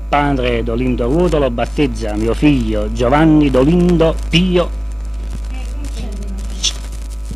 Padre Dolindo Ruotolo battezza mio figlio Giovanni Dolindo Pio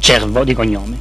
Cervo di cognome.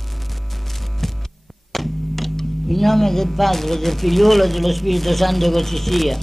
In nome del Padre, del Figliolo e dello Spirito Santo così sia.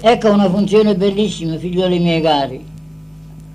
Ecco una funzione bellissima, figlioli miei cari.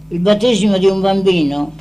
Il battesimo di un bambino,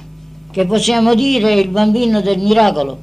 che possiamo dire è il bambino del miracolo,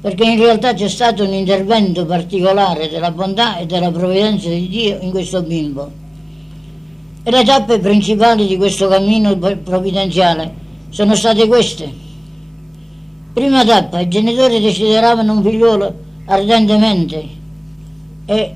perché in realtà c'è stato un intervento particolare della bontà e della provvidenza di Dio in questo bimbo. E le tappe principali di questo cammino provvidenziale sono state queste. Prima tappa, i genitori desideravano un figliolo ardentemente e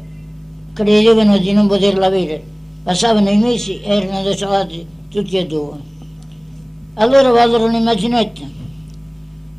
credevano di non poterlo avere. Passavano i mesi e erano desolati tutti e due. Allora vallero un'immaginetta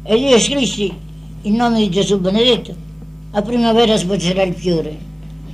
e io scrissi in nome di Gesù benedetto a primavera sboccerà il fiore.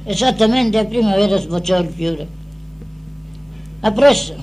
Esattamente a primavera sbocciò il fiore. Appresso.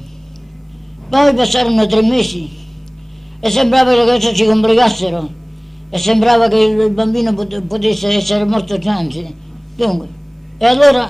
Poi passarono tre mesi e sembrava che le cose ci complicassero e sembrava che il bambino potesse essere morto gianzi. Dunque, e allora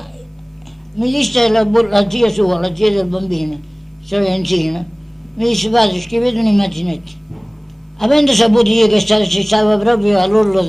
mi disse la, la, zia sua, la zia del bambino, sorrentina, mi disse padre scrivete un'immaginetta. Avendo saputo io che si stava proprio all'orlo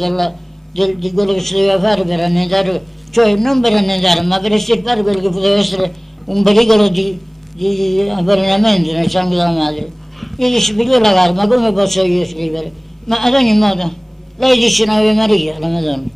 di quello che si doveva fare per annegare, cioè non per annegare, ma per estirpare quello che poteva essere un pericolo di, di avvelenamento nel sangue della madre io dissi, figliuola cara, ma come posso io scrivere? Ma ad ogni modo, lei dice un'Ave Maria, la Madonna.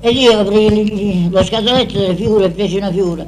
E io aprì lo scatoletto delle figure e feci una figura,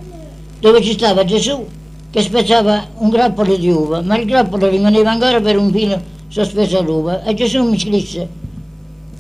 dove ci stava Gesù che spezzava un grappolo di uva, ma il grappolo rimaneva ancora per un filo sospeso all'uva. E Gesù mi scrisse,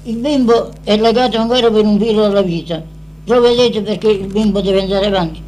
il bimbo è legato ancora per un filo alla vita, provvedete perché il bimbo deve andare avanti.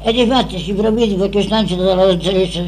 E di fatto si provvede perché stanza dalla dottoressa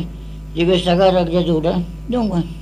di questa cara creatura. Dunque,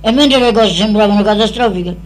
e mentre le cose sembravano catastrofiche,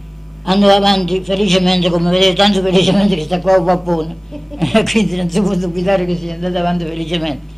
andò avanti felicemente, come vedete, tanto felicemente che sta qua un pappone. Quindi non si può dubitare che sia andato avanti felicemente.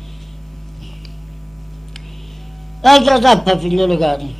L'altra tappa, figliolo cari.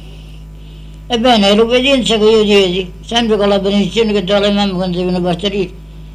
Ebbene, l'obbedienza che io diedi, sempre con la benedizione che do alle mamme quando devono partorire,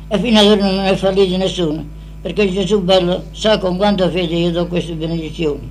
e fino ad ora non è fallito nessuno, perché Gesù bello sa con quanta fede io do queste benedizioni.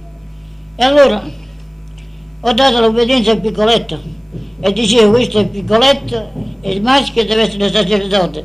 E allora ho dato l'obbedienza al piccoletto e dicevo questo è piccoletto e il maschio deve essere sacerdote,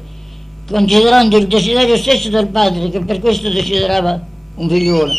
considerando il desiderio stesso del padre che per questo desiderava un figliuolo.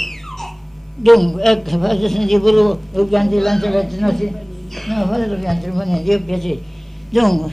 Dunque, ecco, fate sentire pure lo pianto di Lanzarote, no, fatelo piangere, fa niente, io piacere. Dunque,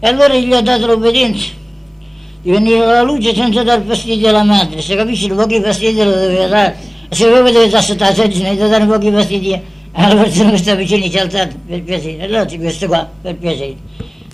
e allora gli ho dato l'obbedienza di venire alla luce senza dar fastidio alla madre, se capisci, pochi fastidio lo doveva dare se voi dovete aspettare la ne date un pochi fastidi alla persona che sta vicino ci alzate per piacere, allora ti questo qua per piacere.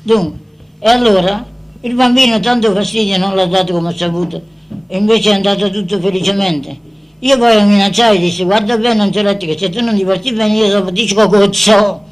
Dunque, e allora il bambino tanto fastidio non l'ha dato come ha saputo, invece è andato tutto felicemente. Io poi lo minacciai e dissi guarda bene non c'è che se tu non ti porti bene io dopo ti scocozzo.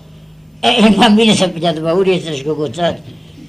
E il bambino si è pigliato paura di essere scocozzato,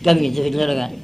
capite figlio ragazzi?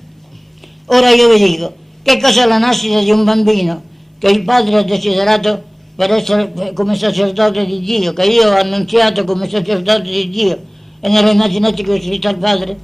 Ora io vi dico, che cos'è la nascita di un bambino che il padre ha desiderato per essere come sacerdote di Dio, che io ho annunziato come sacerdote di Dio e nelle immaginette che ho scritto al Padre,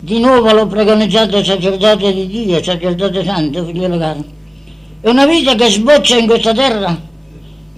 di nuovo l'ho preconizzato sacerdote di Dio, sacerdote santo, figliolo caro. È una vita che sboccia in questa terra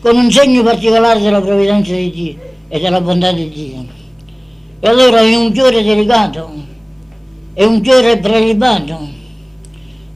con un segno particolare della provvidenza di Dio e della bontà di Dio. E allora è un fiore delicato, è un fiore prelibato.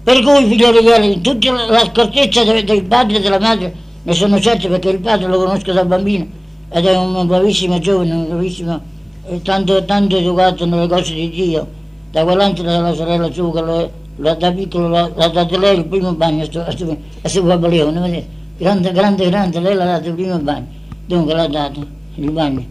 Per cui, figlioli cari, tutta la scortezza del padre e della madre ne sono certo perché il padre lo conosco da bambino ed è un bravissimo giovane, un bravissimo, e tanto, tanto educato nelle cose di Dio. Da quell'anno della sorella sua che lo, lo, da piccolo l'ha dato lei il primo bagno a suo, a papaleone, grande, grande, grande, lei l'ha dato il primo bagno, dunque l'ha dato il bagno.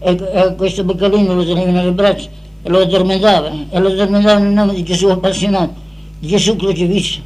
E, e questo boccalino lo teneva nelle braccia e lo addormentava, e lo addormentava nel nome di Gesù appassionato, di Gesù crocifisso.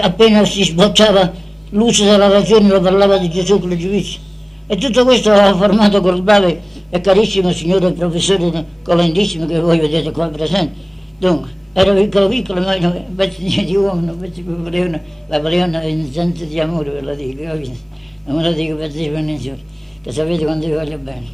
Appena si sbocciava luce della ragione lo parlava di Gesù giudizio. E tutto questo aveva formato quel bravo e carissimo signore professore Colendissimo che voi vedete qua presente. Dunque, era piccolo piccolo, ma pezzo di uomo, che volevano, la volevano in senso di amore, ve lo dico, capite? Non me lo dico per dire per che sapete quando vi voglio bene.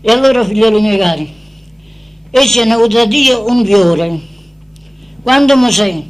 E allora, figlioli miei cari, essi hanno avuto da Dio un fiore. Quando Mosè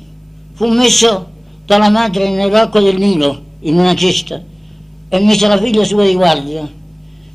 fu messo buttò la madre nell'acqua del Nilo, in una cesta, e mise la figlia sua di guardia,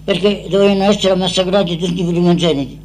perché dovevano essere massacrati tutti i primogeniti,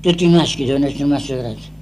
tutti i maschi dovevano essere massacrati.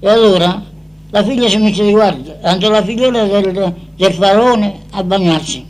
E allora la figlia si mise di guardia, andò la figliola del, del faraone a bagnarsi.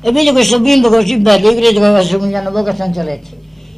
E vede questo bimbo così bello, io credo che va somigliando poco a Sanzaletta,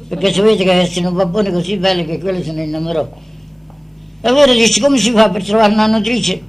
perché sapete che essere un babbone così bello che quello se ne innamorò. E allora dice come si fa per trovare una nutrice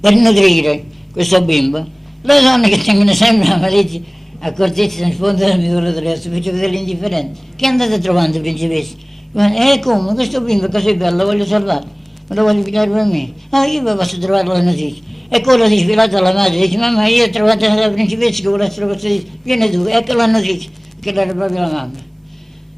per nutrire questo bimbo? Le donne che tengono sempre la malizia accortezza nel fondo del mio adesso, faccio vedere l'indifferente. Che andate trovando, principessa? E eh, come? Questo bimbo così bello, lo voglio salvare, me lo voglio pigliare per me. Ah, io posso trovare la notizia. E quello si sfilata alla madre, dice, mamma, io ho trovato la principessa che vuole essere questa vieni tu, ecco la notizia, che era proprio la mamma.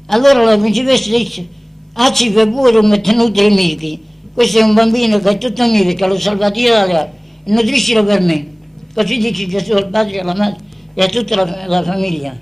Allora la principessa dice, ah ci per pure un tenuto i miei, questo è un bambino che è tutto mio, che l'ho salvato io dall'altro, nutriscilo per me. Così dice Gesù al padre e alla madre e a tutta la, la famiglia.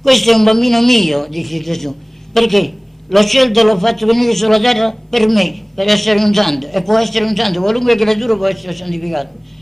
Questo è un bambino mio, dice Gesù, perché l'ho scelto l'ho fatto venire sulla terra per me, per essere un santo, e può essere un santo, qualunque creatura può essere santificato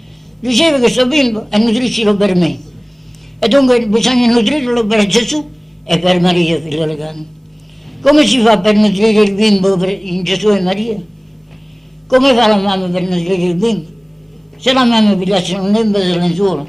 riceve questo bimbo e nutriscilo per me. E dunque bisogna nutrirlo per Gesù e per Maria, figlio legale. Come si fa per nutrire il bimbo in Gesù e Maria? Come fa la mamma per nutrire il bimbo? Se la mamma pigliasse un lembo del lenzuolo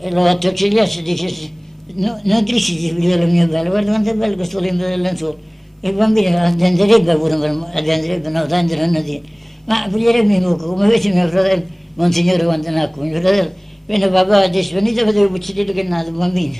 e lo attorcigliasse e dicesse no, nutrisci figlio mio bello, guarda quanto è bello questo lembo del lenzuolo. Il bambino attenderebbe pure, attenderebbe, no, tendere non dire, ma piglierebbe in bocca come fece mio fratello Monsignore quando nacque, mio fratello venne papà e disse venite a vedere il buccetto che è nato, bambino.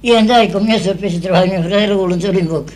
Io andai con mia sorpresa a trovare mio fratello con l'onzolo in bocca.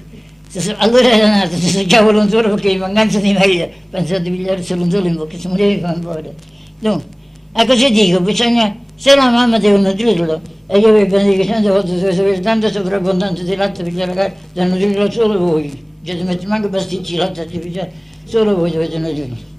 Allora era nato, si assaggiava l'onzolo perché in mancanza di meglio pensavo di pigliarsi l'onzolo in bocca, si moriva di fuori. Dunque, a così dico, bisogna, se la mamma deve nutrirlo, e io vi benedico cento volte se avete tanta sovrabbondanza di latte per la ragazza, da nutrirlo solo voi. Cioè, ti metti manco pasticci di latte artificiale, solo voi dovete nutrirlo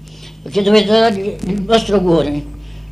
perché dovete dare il vostro cuore,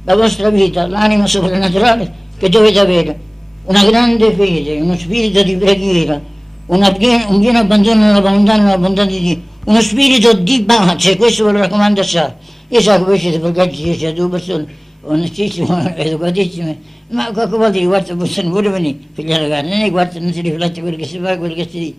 la vostra vita, l'anima soprannaturale che dovete avere, una grande fede, uno spirito di preghiera, piena, un pieno abbandono nella volontà e nella bontà di Dio, uno spirito di pace, questo ve lo raccomando assai. Io so che voi siete pregati, siete due persone onestissime, educatissime, ma qualche volta i guardi possono pure venire, figlio di carne, non guarda, non si riflette quello che si fa, quello che si dice.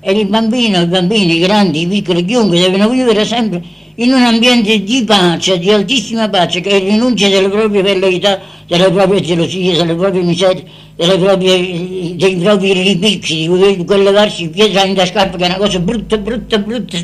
E il bambino, i bambini, i grandi, i piccoli, chiunque devono vivere sempre in un ambiente di pace, di altissima pace, che rinuncia delle proprie velleità, delle proprie gelosie, delle proprie miserie, delle proprie, dei propri ripicci, di quelle pietra in scarpa, che è una cosa brutta, brutta, brutta,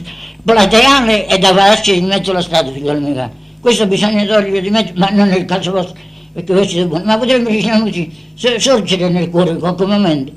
plateale e da farci in mezzo alla strada, figlio mio caro. Questo bisogna togliere di mezzo, ma non è il caso vostro, perché voi siete buoni. Ma potrebbe, così, sorgere nel cuore in qualche momento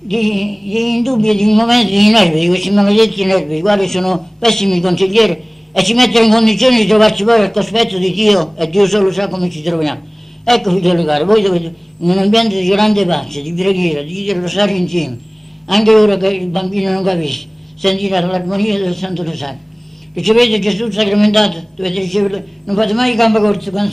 di, indubbi, di momenti di nervi, di questi maledetti nervi, i quali sono pessimi consiglieri e ci mettono in condizione di trovarci poi al cospetto di Dio e Dio solo sa come ci troviamo. Ecco figlioli cari, voi dovete in un ambiente di grande pace, di preghiera, di dire rosario insieme, anche ora che il bambino non capisce, sentire l'armonia del Santo Rosario. Ricevete Gesù sacramentato, dovete riceverlo, non fate mai gamba corte quando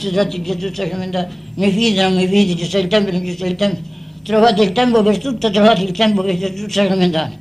si tratta di Gesù sacramentato, mi fide, non mi fide, ci sta il tempo, non ci sta il tempo. Trovate il tempo per tutto, trovate il tempo per Gesù sacramentale.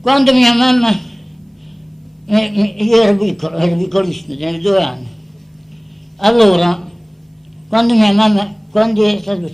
Quando mia mamma, io ero piccolo, ero piccolissimo, tenevo due anni, allora, quando mia mamma, quando, è stato,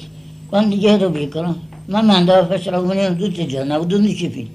quando io ero piccolo, mamma andava a fare la comunione tutti i giorni, avevo 11 figli,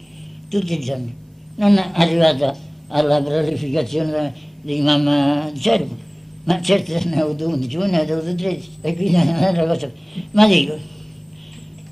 tutti i giorni. Non è arrivata alla glorificazione di mamma cervo, ma certo ne ho avuto 11, poi ne ho avuto 13, e quindi non è una cosa. Ma dico,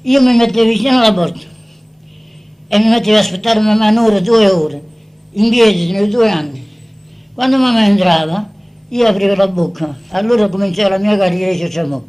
io mi mettevo vicino alla porta e mi mettevo a aspettare mamma un'ora, due ore, in piedi, nei due anni. Quando mamma entrava, io aprivo la bocca, allora cominciava la mia carriera di ciociamo,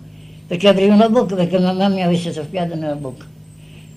perché aprivo la bocca perché mamma mi avesse soffiato nella bocca.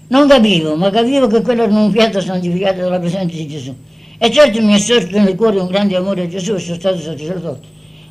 Non capivo, ma capivo che quello era un fiato santificato dalla presenza di Gesù. E certo mi è sorto nel cuore un grande amore a Gesù e sono stato sacerdote.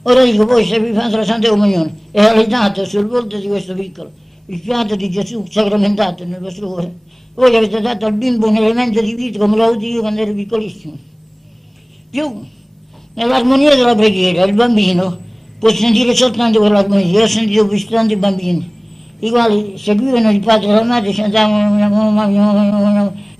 Ora dico, voi se vi fate la Santa Comunione e alitate sul volto di questo piccolo, il fiato di Gesù sacramentato nel vostro cuore. Voi avete dato al bimbo un elemento di vita come l'ho avuto io quando ero piccolissimo. Più, nell'armonia della preghiera, il bambino può sentire soltanto quell'armonia. Io ho sentito più tanti bambini, i quali seguivano il padre e la madre, cantavano,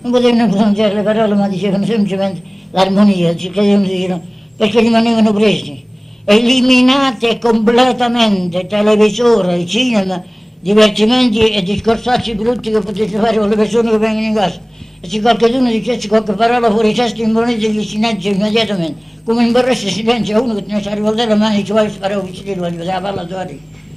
non potevano pronunciare le parole, ma dicevano semplicemente l'armonia, cercavano di dire, perché rimanevano presi eliminate completamente televisore, cinema, divertimenti e discorsacci brutti che potete fare con le persone che vengono in casa. E se qualcuno dicesse qualche parola fuori testa, imponete silenzio immediatamente. Come imborreste silenzio a uno che non si arriva la mano e ci vuole sparare un vicino, gli faceva palla tua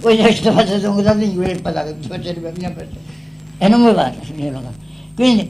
Poi questo fatto un grande in quel patato, ti facevo la mia persona. E non mi pare, signora. Quindi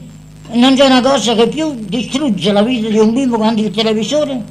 non c'è una cosa che più distrugge la vita di un bimbo quando il televisore,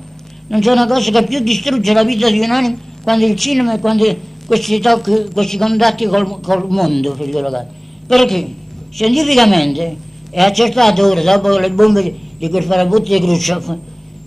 non c'è una cosa che più distrugge la vita di un animo quando il cinema e quando questi tocchi, questi contatti col, col mondo, figlio caro. Perché scientificamente è accertato ora, dopo le bombe di quel farabutto di Khrushchev,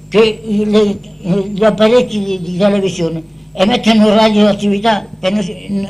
che le, gli apparecchi di, di, televisione emettono radioattività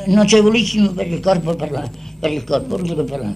nocevolissime per il corpo la, per il corpo, per la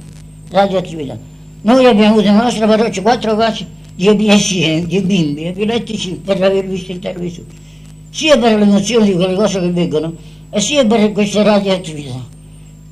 radioattività. Noi abbiamo avuto nella nostra parrocchia quattro casi di epilepsie, di bimbi epilettici per aver visto il televisore, sia per l'emozione di quelle cose che vengono e sia per queste radioattività.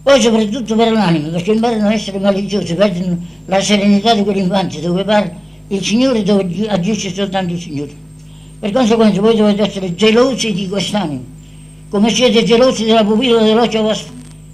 Poi soprattutto per l'anima, perché imparano a essere maliziosi, perdono la serenità di quell'infanzia dove parla il Signore dove agisce soltanto il Signore. Per conseguenza voi dovete essere gelosi di quest'anima, come siete gelosi della pupilla dell'occhio vostro,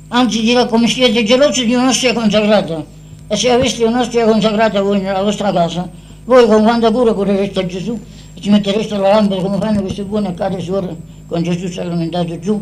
anzi dirò come siete gelosi di un'ostia consacrata e se aveste un'ostia consacrata voi nella vostra casa, voi con quanta cura curereste a Gesù e ci mettereste la lampada come fanno queste buone care suore con Gesù sacramentato giù.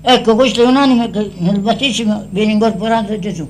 Ecco, questa è un'anima che nel battesimo viene incorporata a Gesù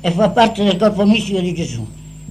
e fa parte del corpo mistico di Gesù.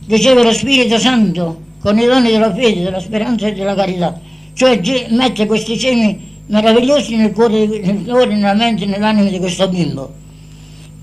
Riceve lo Spirito Santo con i doni della fede, della speranza e della carità, cioè mette questi semi meravigliosi nel cuore, nel cuore nella mente e nell'anima di questo bimbo.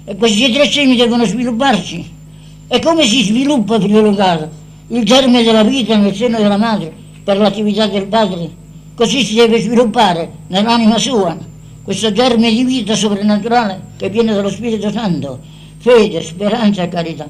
E questi tre semi devono svilupparsi e come si sviluppa, caro, il germe della vita nel seno della madre per l'attività del padre? Così si deve sviluppare nell'anima sua questo germe di vita soprannaturale che viene dallo Spirito Santo, fede, speranza e carità.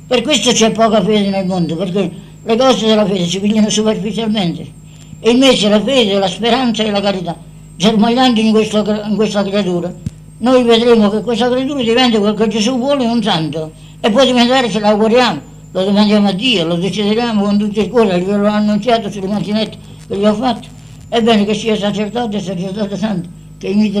Per questo c'è poca fede nel mondo, perché le cose della fede si pigliano superficialmente. E invece la fede, la speranza e la carità, germogliando in, questo, in questa creatura, noi vedremo che questa creatura diventa quel che Gesù vuole un santo e poi diventare ce l'auguriamo, lo domandiamo a Dio, lo desideriamo con tutto il cuore, glielo ho annunziato sulle mattinette che gli ho fatto. È bene che sia sacerdote e sacerdote santo, che imita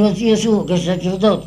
lo zio suo, che è sacerdote,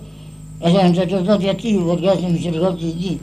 ed è un sacerdote attivo perché ha misericordia di Dio.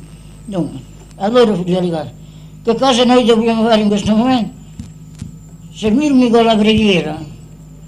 Dunque, allora figlioli cari, che cosa noi dobbiamo fare in questo momento? Seguirmi con la preghiera,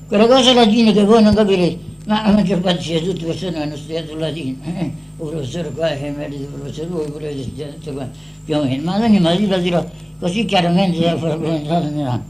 quelle cose latine che voi non capirete, ma la maggior parte di tutte persone hanno studiato il latino, eh? un professore qua, che merito professore, voi pure avete studiato qua, più o meno, ma ogni mattina dirò così chiaramente da far entrare nell'anno.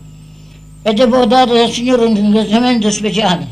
E devo dare al Signore un ringraziamento speciale,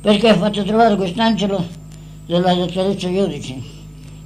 perché ha fatto trovare quest'angelo della dottoressa Iodici,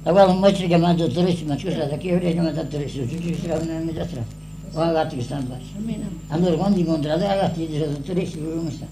la quale un maestro chiamato dottoressa, ma scusate, chi avrei chiamato dottoressa? Ci sarà una metà strada, o la gatta che sta in basso. Allora quando incontrate la gli dirò dottoressa, come sta?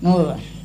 Non lo lascio.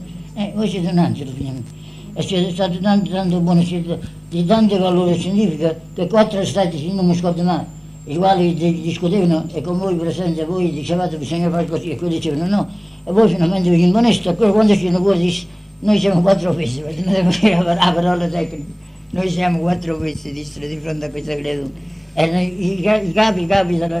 Eh, voi siete un angelo, finalmente. E siete stati tanto, tanto buoni, siete di tanto valore scientifico che quattro stati, non mi scordo mai, i quali discutevano e con voi presenti, voi dicevate bisogna fare così e quelli dicevano no, e voi finalmente vi imponeste, quello quando ci fuori disse noi siamo quattro pezzi, perché non devo la parola tecnica, noi siamo quattro pezzi, dissero di fronte a questa creatura, erano i, i capi, i capi della,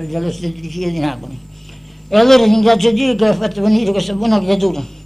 dell'ostetricia di Napoli. E allora ringrazio Dio che ha fatto venire questa buona creatura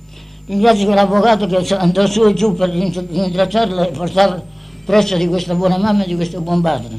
Ringrazio quell'avvocato che andò su e giù per rintracciarla e portarla presso di questa buona mamma e di questo buon padre.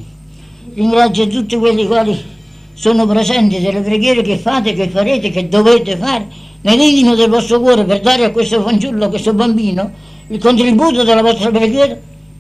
Ringrazio tutti quelli quali sono presenti delle preghiere che fate, che farete, che dovete fare nell'intimo del vostro cuore per dare a questo fanciullo, a questo bambino, il contributo della vostra preghiera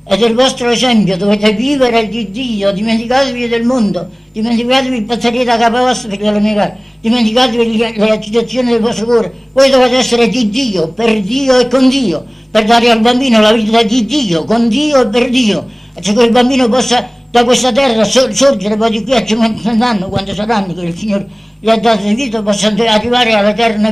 e del vostro esempio. Dovete vivere di Dio, dimenticatevi del mondo, dimenticatevi il passaggio da capo vostro perché lo negate dimenticatevi le agitazioni del vostro cuore, voi dovete essere di Dio, per Dio e con Dio, per dare al bambino la vita di Dio, con Dio e per Dio, e se quel bambino possa da questa terra sorgere poi di qui a 50 anni, quando saranno che il Signore gli ha dato di vita, possa arrivare all'eterna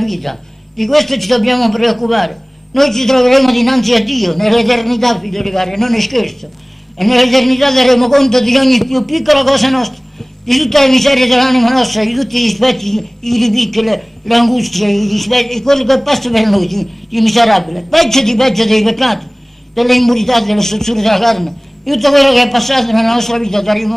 vita. Di questo ci dobbiamo preoccupare. Noi ci troveremo dinanzi a Dio, nell'eternità, figlioli cari, non è scherzo. E nell'eternità daremo conto di ogni più piccola cosa nostra di tutte le miserie dell'anima nostra, di tutti gli aspetti, i ripicchi, le, angustie, i dispetti, quello che passa per noi di, di miserabile, peggio di peggio dei peccati, delle immunità, delle strutture della carne, di tutto quello che è passato nella nostra vita, daremo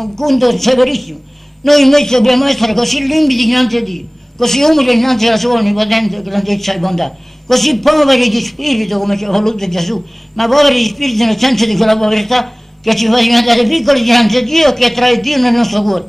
un conto severissimo. Noi invece dobbiamo essere così limpidi dinanzi a Dio, così umili dinanzi alla sua onnipotente grandezza e bontà, così poveri di spirito come ci ha voluto Gesù, ma poveri di spirito nel senso di quella povertà che ci fa diventare piccoli dinanzi a Dio che trae Dio nel nostro cuore.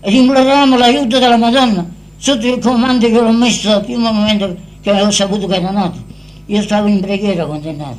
Ed imploriamo l'aiuto della Madonna sotto il comando che l'ho messo dal primo momento che avevo saputo che era nato. Io stavo in preghiera quando è nato,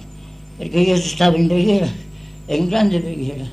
perché io stavo in preghiera, e in grande preghiera,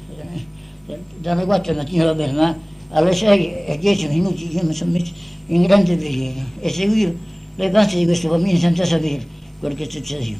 dalle 4 mattina va bene, ma alle 6 e 10 minuti io mi sono messo in grande preghiera e seguivo le parti di questo bambino senza sapere quello che succedeva.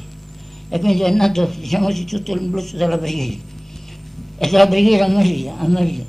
E quindi è nato, diciamo così, tutto l'impulso della preghiera. E della preghiera a Maria, a Maria.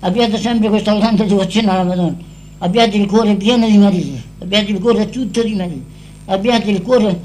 Abbiate sempre questa grande devozione alla Madonna. Abbiate il cuore pieno di Maria. Abbiate il cuore tutto di Maria. Abbiate il cuore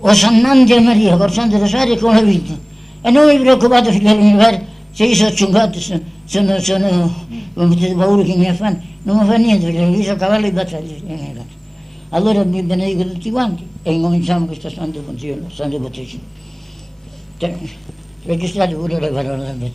osannante a Maria, col Santo Rosario e con la vita. E non vi preoccupate, figlioli miei, se io sono ciungato, sono, sono, sono, come avete paura che mi affanno, non mi fa niente, perché io sono cavallo di battaglia. Allora vi benedico tutti quanti e incominciamo questa santa funzione, santa battesimo. Registrate pure le parole del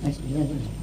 battesimo.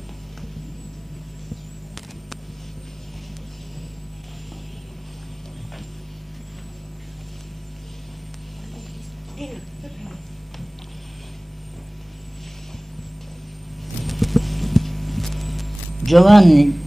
Giovanni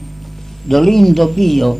Dolindo Pio,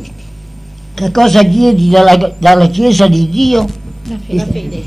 che cosa chiedi dalla, dalla Chiesa di Dio? La fede. La fede.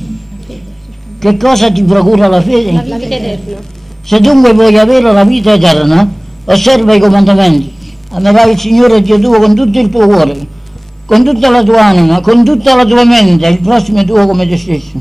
Che cosa ti procura la fede? La vita eterna. Se dunque vuoi avere la vita eterna, osserva i comandamenti. Amerai il Signore Dio tuo con tutto il tuo cuore, con tutta la tua anima, con tutta la tua mente, il prossimo tuo come te stesso.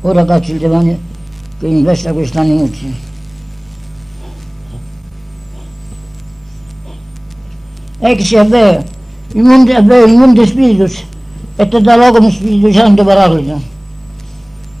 Ora caccio il demonio che investa quest'animuccia. Ex vero, il mondo è vero, il mondo è spirito, e te luogo come Spirito Santo Paraclito.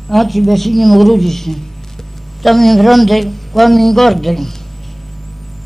Anzi, per Signore Crucis, stiamo in fronte quando incordi,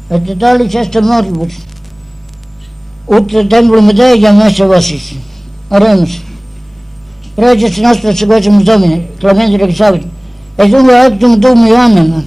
e te tali cesto moribus, Medea che ha messo così. Oremus. Preces nostre sequacem Domine, clemente rexavit, et ungue actum tuum Ioannem,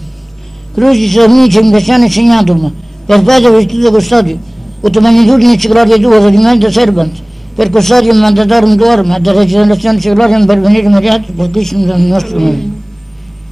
crucis omnici in questione segnatum, per fede virtute custodio, ut magnitudine gloria tua, rodimento servant, per custodium mandatorum tuorum, ad regenerazione gloriam per venire immediato, per Cristo nostro nome.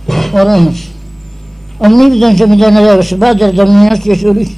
Oremus. Omnipotens emiterne Deus, Pater Domini nostri Gesù Cristo,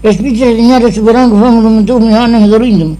e spicere dignare superanco famulum tuum Ioannem dolindum,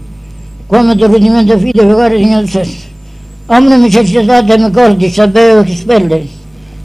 come del redimento fide pecare dignato sesso. Omne necessitate me cordi, sapevo che spelle,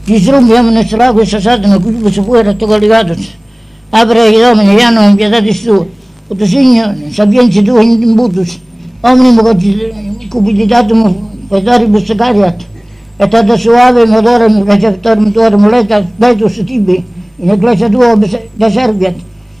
disrumbi omnes lago satana, cubus fuera te colligatus. Apre i domini, iano in pietate sue, ut signo sapienza tua in imbutus, omnimo cupiditatum pedaribus cariat, et ad suave modorem receptorum tuorum leta betus tibi, in ecclesia tua deserviat,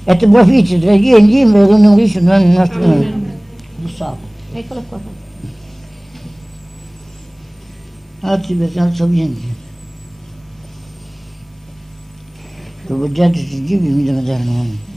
et proficit regia in gime et unum risum nel nostro nome. Eccolo qua. Altri per alzo vieni. Dopo già tutti i gibi mi deve dare una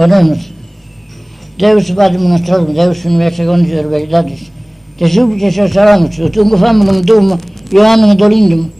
Oramos. Deus vadimul nostru, Deus în viața gonizer velidatis. Te subite să salamus, o tungu famulum dum, Ioanum dolindum.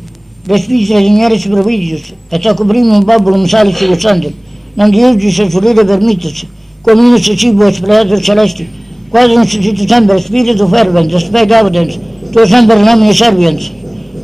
Despise linhares providius, et acubrimum babulum salis gustandum. Nam diugi să surire permitus, cominus cibo spreatur celesti. Quadrum sudit semper spiritu fervent, spe gaudens, tuo semper nomine serviens.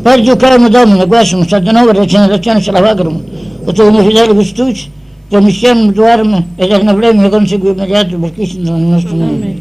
Per Ducano Domine, questum, sed de nova regenerazione se la vagrum, o tuo fidele virtutis, ed erno premio conseguì immediato per Cristo nel nostro nome.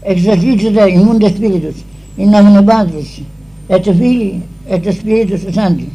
Exercizio te in mundo spiritus, in nomine Patris, et Filii, et Spiritus Sancti,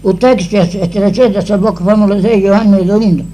ut extias et recetas a boc famula Dei Ioanne et Dolindo,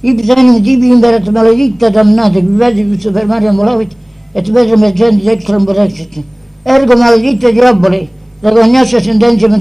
ipse enim tibi imperat maledicta damnate, vivedi super Maria molavit, et vetre mergenti extram vorexit. Ergo maledicta diaboli, la cognosce sententiam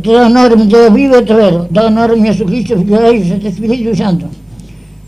tuum, et da honorem Deo vivo et vero, da honorem Gesù Cristo, Figlio Deus et Spiritus Santo,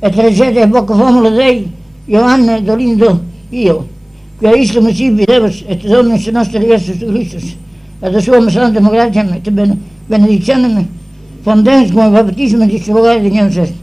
et recete a boc famula Dei Ioanne et Dolindo, io, quia istum sibi Deus et Dominus nostri Iesus Christus, ad suam santem gratiam et ben, benedictionem, fondens cum baptismo di svogare di Gnem Sest.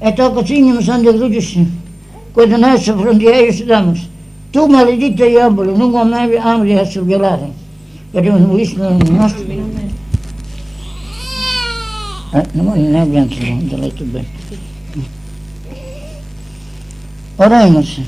Et hoc signum Sante Crucis, quod nos frontierius damus, tu maledicta diabolo, nunc me amri a per un wisno nostro. Eh, non ne abbiamo non ho letto bene. Oremus,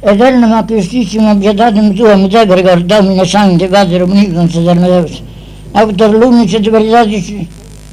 eterna ma Cristissima pietatem tua, misericors Domine Sancte, Pater Omnipotens, eterna Deus, autor lumis et veritatis,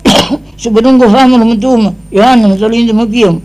superungo famulum tuum, Ioannem solindum pium,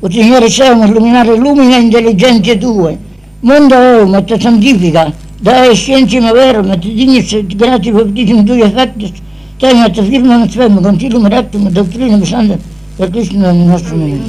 o Signore Seum, illuminare lumina intelligenze tue, mondo eum et santifica, da scienzium verum et dignis et gratis baptism tui effectus, Temi et firmam spem, concilium rectum, doctrinam sanctam, per Cristo nel nostro nome.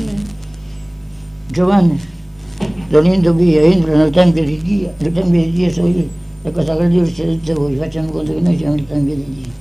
Giovanni, Dolindo via, entra nel Tempio di Dio, nel Tempio di Dio sono io, e cosa che Dio ci dite voi, facciamo conto che noi siamo nel Tempio di Dio.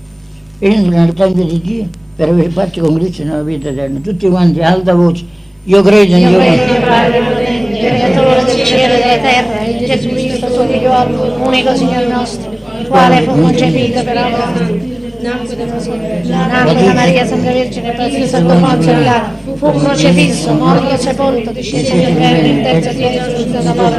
Entra nel Tempio di Dio per avere parte con Cristo nella vita eterna. Tutti quanti, alta voce, io credo in Dio. Padre potente, creatore del cielo e della terra, in Gesù Cristo, suo figlio, unico Signore nostro, il quale fu concepito per amore. Nacque da Maria Santa Vergine, preso sotto Ponzio Pilato, fu crocifisso, morto e sepolto, disceso in inferno, il terzo giorno risuscitato da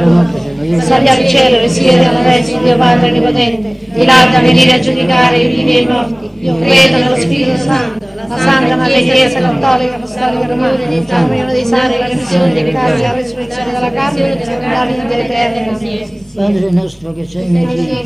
morte, salì al cielo, risiede alla destra di Dio Padre Onnipotente, di là da venire a giudicare i vivi e i morti. Io credo nello Spirito Santo, la Santa Madre Chiesa Cattolica Apostolica Romana, la comunione dei santi, la redenzione dei peccati, la resurrezione della carne e la vita eterna. Padre nostro che sei in cielo,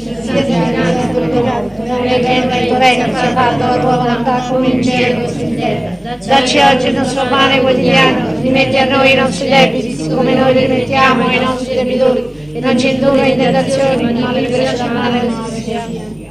Regna, sia fatta la tua volontà come in cielo così in terra. Dacci oggi il nostro pane quotidiano, rimetti a noi i nostri debiti, come noi li rimettiamo ai nostri debitori, e non ci indurre in tentazione, ma liberaci dal male.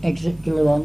ex che le va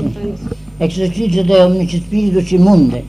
in Exercizio de omnis spiritus immunde,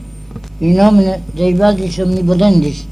in nomine Dei Patris Omnipotentis,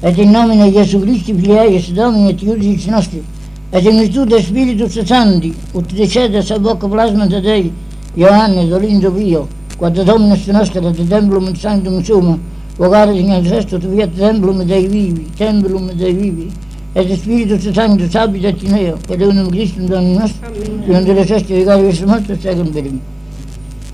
et in nomine Iesu Christi Filiaeis Domini et Iudicis nostri, et in virtute Spiritus Sancti, ut decedas ab hoc plasma de Dei, Ioanne Dolindo Pio, quod Dominus nostra et templum sanctum sum, vocare in ancestro tu viet templum Dei vivi, templum Dei vivi, et Spiritus Sanctus habitat in eo, per unum Christum Domini nostro, che non delle ceste vicari verso nostro, secum per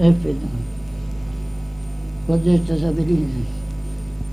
me. E fede. Quod est sapienza,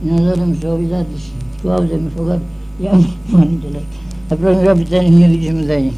in adorem suavitatis, suavitem focat, iam manitele. E pro capitani mio dicem Dei.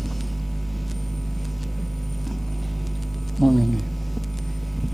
Amen.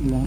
La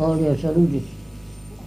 gloria Signore. La gloria Signore. Ego te digno,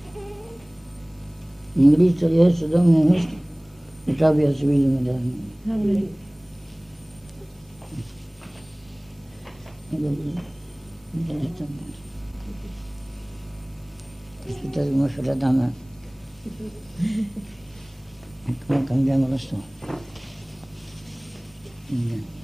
olio salutis. In Cristo Gesù Domine nostro, et abbia subito medaglia. Aspettate come farà dama. Ecco, cambiamo la storia. Andiamo.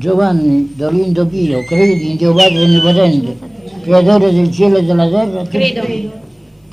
Giovanni Dolindo Pio, credi in Dio Padre Onnipotente, creatore del cielo e della terra? Credo.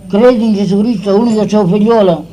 Credi in Gesù Cristo, unico suo figliolo,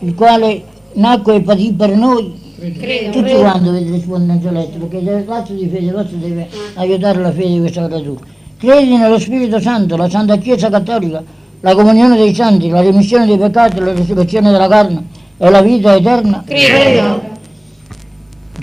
il quale nacque e patì per noi? Credo. Tutti quanti dovete rispondere in letto, perché il l'atto di fede vostro deve aiutare la fede di questa creatura. Credi nello Spirito Santo, la Santa Chiesa Cattolica, la comunione dei santi, la remissione dei peccati, la resurrezione della carne e la vita eterna? Credo.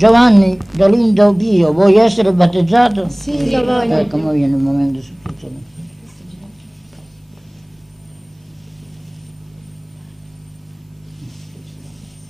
Giovanni Dolindo Pio, vuoi essere battezzato? Sì, lo voglio. Ecco, ma viene il momento successivo.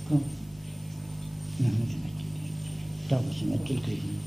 No, non si mette lì. Dopo si mette il qui.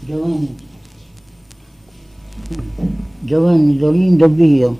Giovanni. Giovanni Dolindo Pio,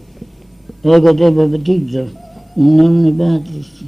ego te battizzo, in nome Patris,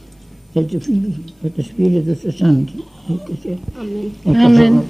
et Filii, et Spiritus Sancti. Ecco sia. Amen. Ecco, Amen.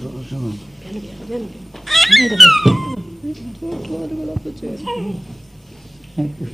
Ecco.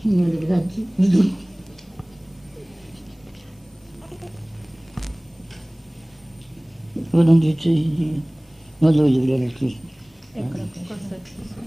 Signore, grazie. Ora non dice di Dio, ma dove dovrei il Cristo?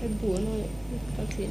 È buono, così.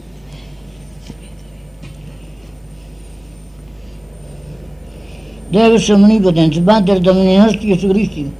Deus omnipotens, Pater Domini nostri Gesù Cristo,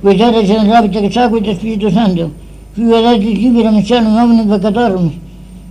guidare generale che c'ha questo Spirito Santo, figlio dati libera messiano nomine peccatorum,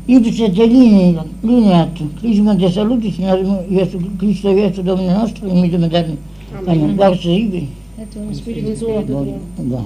ipse et linei, lineat, crisma de salutis, Signore Gesù Cristo, Gesù Domine nostro, in mito eterno. Amen. Verso ibi. E tu uno spirito suo. Da.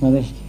La veste.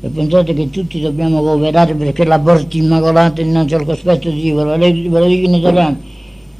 E pensate che tutti dobbiamo cooperare perché la porti immacolata innanzi al cospetto di Dio, ve lo ve lo dico in italiano.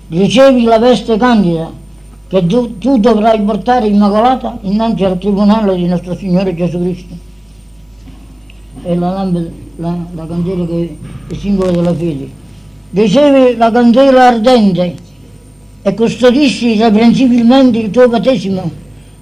Ricevi la veste candida che tu, tu dovrai portare immacolata innanzi al tribunale di nostro Signore Gesù Cristo. È la lampada, la, la candela che è il simbolo della fede. Ricevi la candela ardente e custodisci irreprensibilmente il tuo battesimo.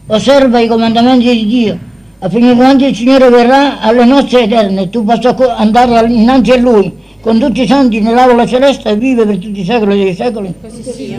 Osserva i comandamenti di Dio affinché quando il Signore verrà alle nozze eterne tu possa andare innanzi a Lui con tutti i santi nell'aula celeste e vive per tutti i secoli dei secoli. Così sia.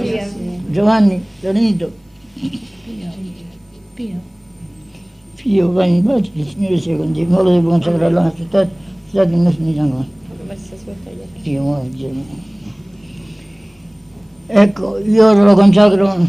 Giovanni, Leonito, Pio. Figlio, vai in pace, il Signore con te, volo di consacrare la nostra città, vita ancora. Dio, muore, Gesù. Ecco, io lo consacro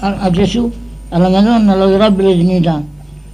a, a Gesù, alla Madonna, all'adorabile Trinità.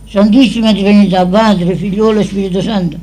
Santissima Trinità, Padre, Figliolo e Spirito Santo,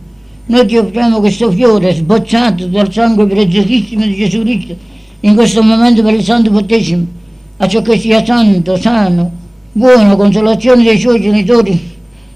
noi ti offriamo questo fiore sbocciato dal sangue preziosissimo di Gesù Cristo in questo momento per il Santo Battesimo, a ciò che sia santo, sano, buono, consolazione dei suoi genitori,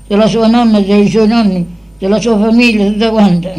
della sua nonna, dei suoi nonni, della sua famiglia, tutta quanta,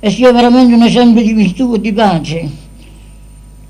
e sia veramente un esempio di virtù e di pace.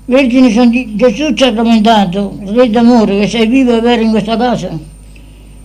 Vergine Santi, Gesù ci ha lamentato, Re d'amore, che sei vivo e vero in questa casa,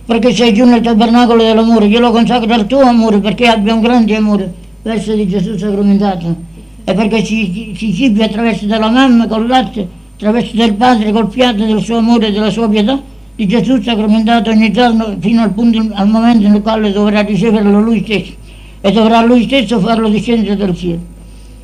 perché sei giù nel tabernacolo dell'amore, io lo consacro al tuo amore perché abbia un grande amore verso di Gesù sacramentato e perché si, si cibi attraverso della mamma col latte, attraverso del padre col fiato del suo amore e della sua pietà, di Gesù sacramentato ogni giorno fino al, punto, al momento nel quale dovrà riceverlo lui stesso e dovrà lui stesso farlo discendere dal cielo.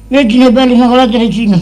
Vergine bella immacolata regina,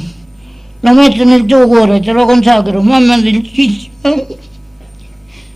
lo metto nel tuo cuore, te lo consacro, mamma dolcissima,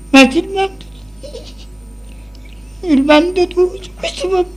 metti il manto, il manto tuo questo bambino.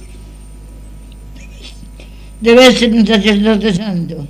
Deve essere un sacerdote santo.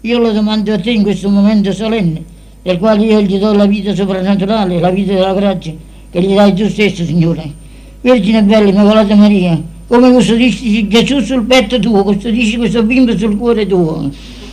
Io lo domando a te in questo momento solenne, nel quale io gli do la vita soprannaturale, la vita della grazia, che gli dai tu stesso, Signore. Vergine bella, Immacolata Maria, come custodisci Gesù sul petto tuo, custodisci questo bimbo sul cuore tuo,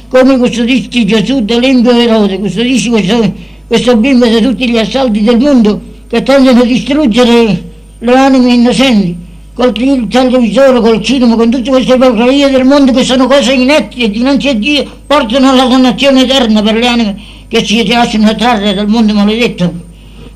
come custodisci Gesù dall'empio Erode, custodisci questo, questo bimbo da tutti gli assalti del mondo che tendono a distruggere le anime innocenti, col televisore, col cinema, con tutte queste porcherie del mondo che sono cose inetti e dinanzi a Dio portano alla dannazione eterna per le anime che si lasciano attrarre dal mondo maledetto.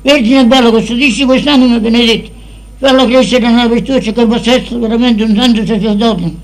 Vergine bella, custodisci quest'anima benedetta, falla crescere nella virtù che possa essere veramente un santo sacerdote.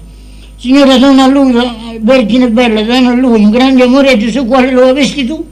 Signore, dona a lui, Vergine bella, dona a lui un grande amore a Gesù quale lo avesti tu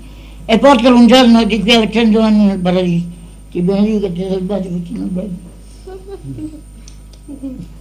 e portalo un giorno di qui a cento anni nel paradiso. Ti benedico e ti salvati vicino bello.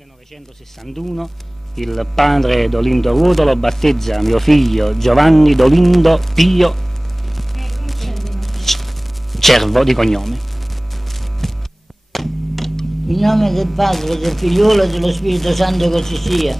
Nel 1961 il padre Dolindo Ruotolo battezza mio figlio Giovanni Dolindo Pio Cervo di cognome. In nome del Padre, del Figliolo e dello Spirito Santo così sia.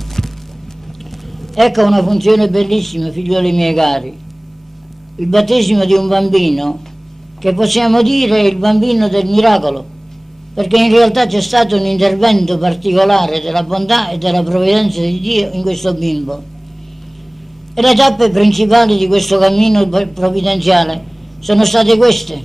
Ecco una funzione bellissima, figlioli miei cari. Il battesimo di un bambino, che possiamo dire è il bambino del miracolo, perché in realtà c'è stato un intervento particolare della bontà e della provvidenza di Dio in questo bimbo. E le tappe principali di questo cammino provvidenziale sono state queste.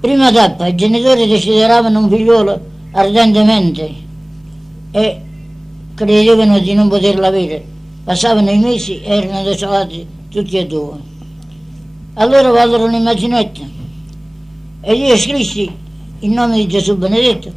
Prima tappa, i genitori desideravano un figliolo ardentemente e credevano di non poterlo avere. Passavano i mesi e erano desolati tutti e due. Allora vallero un'immaginetta e io scrissi in nome di Gesù benedetto,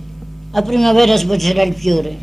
a primavera sboccerà il fiore.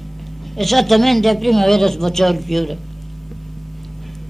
Esattamente a primavera sbocciò il fiore.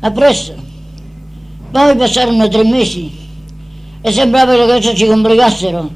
Appresso. Poi passarono tre mesi e sembrava che le cose si complicassero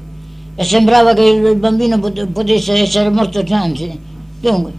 e sembrava che il bambino pot- potesse essere morto anzi. Dunque,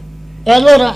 e allora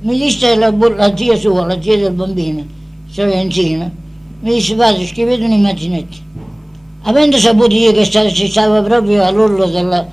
mi disse la, la zia sua, la zia del bambino, Sorrentina, mi disse padre scrivete un'immaginetta. Avendo saputo io che sta, si stava proprio all'orlo del,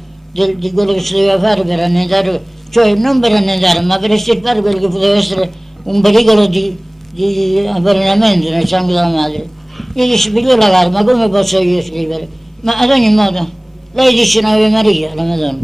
di quello che si doveva fare per annegare, cioè non per annegare, ma per estirpare quello che poteva essere un pericolo di, di avvelenamento nel sangue della madre. Io dissi, figliola cara, ma come posso io scrivere? Ma ad ogni modo, lei dice un'Ave Maria, la Madonna.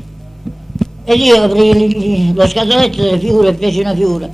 Ed io aprii lo scatoletto delle figure e feci una figura,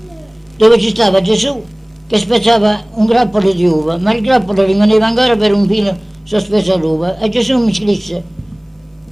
dove ci stava Gesù che spezzava un grappolo di uva, ma il grappolo rimaneva ancora per un filo sospeso all'uva. E Gesù mi scrisse,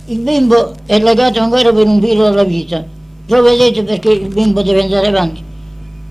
il bimbo è legato ancora per un filo alla vita, provvedete perché il bimbo deve andare avanti.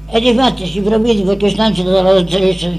E di fatti si provvede per quest'angelo della dottoressa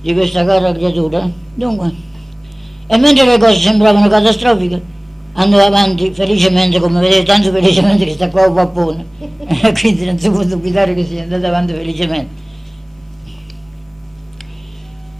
di questa cara creatura. Dunque, e mentre le cose sembravano catastrofiche, andò avanti felicemente, come vedete, tanto felicemente che sta qua un pappone. Quindi non si può dubitare che sia andato avanti felicemente.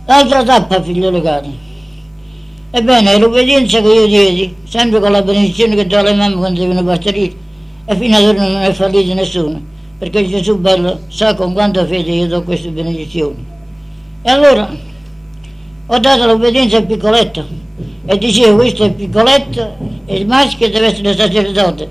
L'altra tappa, figliolo caro. Ebbene, l'obbedienza che io diedi, sempre con la benedizione che do alle mamme quando devono partorire, e fino ad ora non è fallito nessuno, perché Gesù bello sa con quanta fede io do queste benedizioni. E allora ho dato l'obbedienza al piccoletto e dicevo questo è piccoletto e il maschio deve essere sacerdote,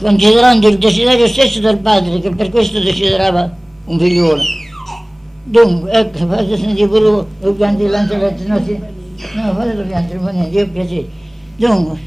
considerando il desiderio stesso del padre che per questo desiderava un figliuolo. Dunque, ecco, fate sentire pure voi, lo pianti l'angeletto, no, piangere, ma niente, io piacere. Dunque,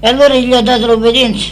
e allora gli ho dato l'obbedienza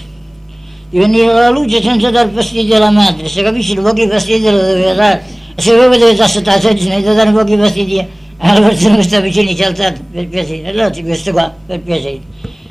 di venire alla luce senza dar fastidio alla madre, se capisci, pochi fastidio lo doveva dare, se proprio dovete aspettare, se ne deve dare pochi fastidio alla persona che sta vicino ci ha alzato per piacere, allora questo qua, per piacere.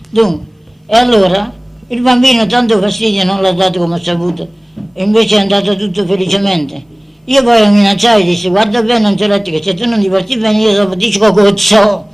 Dunque, e allora il bambino tanto fastidio non l'ha dato come ha saputo, invece è andato tutto felicemente. Io poi lo minacciai e dissi guarda bene Angelotti che se tu non ti porti bene io dopo ti scocozzo.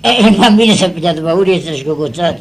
E il bambino si è pigliato paura di essere scocozzato,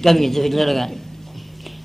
capite figlio ragazzi?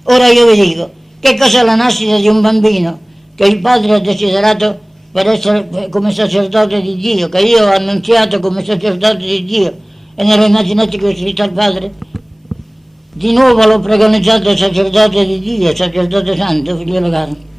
Ora io vi dico, che cos'è la nascita di un bambino che il padre ha desiderato per essere come sacerdote di Dio, che io ho annunziato come sacerdote di Dio e nelle immaginate che ho scritto al padre? Di nuovo l'ho preconizzato sacerdote di Dio, sacerdote santo, figlio caro.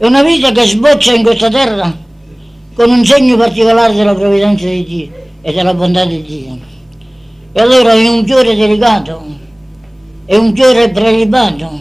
È una vita che sboccia in questa terra con un segno particolare della provvidenza di Dio e della bontà di Dio. E allora è un fiore delicato, è un fiore prelibato.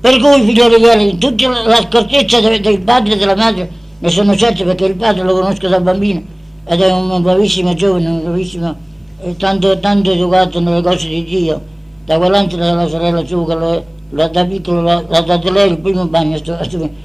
Per cui, figlioli cari, tutta la scortezza del padre e della madre ne sono certo perché il padre lo conosco da bambino ed è un bravissimo giovane, un bravissimo, e tanto, tanto educato nelle cose di Dio, da quell'altro della sorella sua che lo la, da piccolo l'ha dato lei il primo bagno a suo,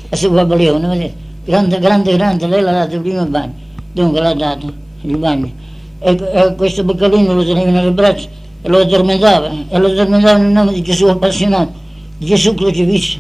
a suo papaleone, grande, grande, grande, lei l'ha dato il primo bagno, dunque l'ha dato il bagno. E, e questo boccalino lo teneva nelle braccia e lo addormentava, e lo addormentava nel nome di Gesù appassionato, di Gesù crocifisso.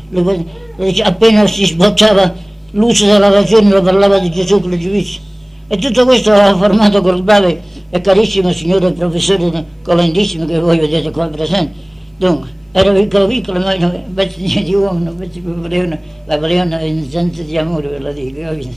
Appena si sbocciava l'uso della ragione lo parlava di Gesù crocifisso. E tutto questo l'ha formato col bravo e carissimo signore professore Colendissimo che voi vedete qua presente. Dunque, era piccolo piccolo, ma pezzo di uomo, che volevano, la volevano in senso di amore, ve lo dico, capito?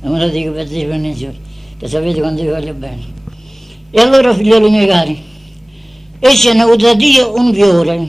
Non me lo dico per dire nessuno, che sapete quanto vi voglio bene. E allora, figlioli miei cari, avuto da Dio un fiore.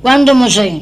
Quando Mosè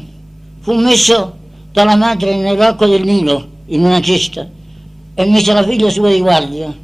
fu messo dalla madre nell'acqua del Nilo, in una cesta, e mise la figlia sua di guardia,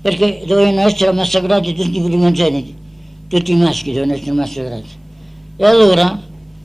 perché dovevano essere massacrati tutti i primogeniti, tutti i maschi dovevano essere massacrati. E allora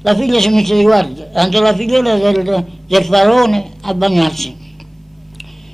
la figlia si mise di guardia, andò la figliola del, del faraone a bagnarsi.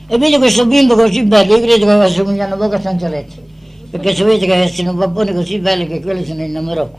E vede questo bimbo così bello, io credo che assomigliano poco a Sanzaletto, perché sapete che essere un pappone così bello che quello se ne innamorò.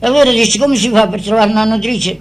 E allora dice come si fa per trovare una nutrice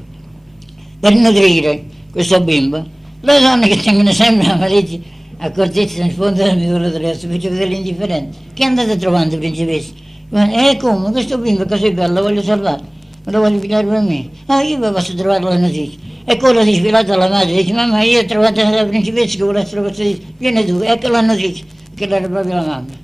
per nutrire questo bimbo? Le donne che tengono sempre la malizia accortezza nel fondo del mio adesso, invece dell'indifferente, che andate trovando principessa? E eh, come? Questo bimbo è così bello, lo voglio salvare, me lo voglio pigliare per me. Ah, io posso trovare la notizia. E quello si sfilata alla madre, dice, mamma, io ho trovato la principessa che vuole essere custodita, vieni tu, ecco la notizia, che era proprio la mamma.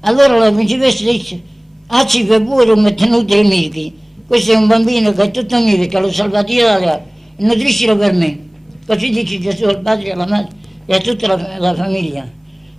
Allora la principessa dice, ah ci per pure un tenuto i miei, questo è un bambino che è tutto mio, che l'ho salvato io dalle altre, nutriscilo per me. Così dice Gesù al padre e alla madre e a tutta la, la famiglia.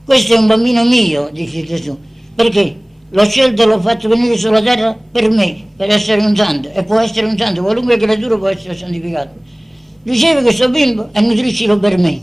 Questo è un bambino mio, dice Gesù. Perché? L'ho scelto l'ho fatto venire sulla terra per me, per essere un santo, e può essere un santo, qualunque creatura può essere santificato. riceve questo bimbo e nutriscilo per me.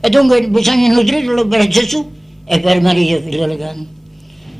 E dunque bisogna nutrirlo per Gesù e per Maria, figlio carne.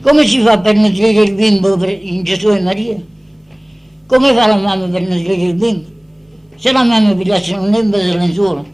Come si fa per nutrire il bimbo in Gesù e Maria? Come fa la mamma per nutrire il bimbo? Se la mamma pigliasse un lembo del lenzuolo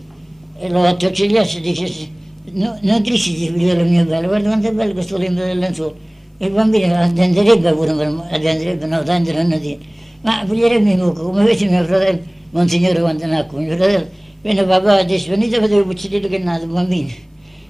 e lo attorcigliasse e dicesse no, nutrisciti figliolo mio bello, guarda quanto è bello questo lembo del lenzuolo. Il bambino attenderebbe pure, per- attenderebbe, no, tanto non dire, ma piglierebbe in bocca, come fece mio fratello, Monsignore quando nacque, mio fratello, venne papà e disse venite a vedere il cucciolino che è nato, bambino.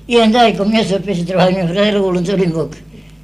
Io andai con mia sorpresa a trovare mio fratello con l'unzolo in bocca.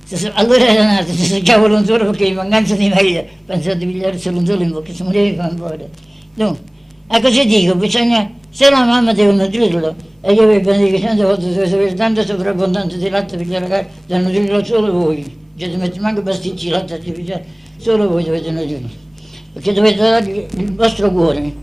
Se Allora era nato, si associava l'unzolo perché in mancanza di meglio pensavo di pigliarsi l'unzolo in bocca, si moriva di fuori. Dunque, a così dico, bisogna, se la mamma deve nutrirlo, e io vi benedico cento volte deve sapere tanto sovrabbondante di latte per gli ragazzi, da nutrirlo solo voi. Cioè, metti manco pasticci di latte artificiale, solo voi dovete nutrirlo. Perché dovete dare il vostro cuore,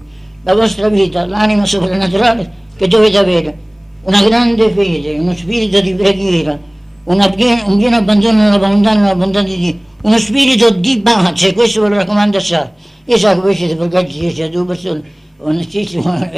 la vostra vita, l'anima soprannaturale che dovete avere. Una grande fede, uno spirito di preghiera, una pien- un pieno abbandono alla volontà e alla volontà di Dio, uno spirito di pace, questo ve lo raccomando assai. Io so che voi siete pagati, siete due persone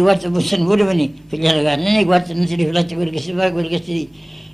guardi possono pure venire, figli ragazzi, non si riflette quello che si fa, quello che si dice.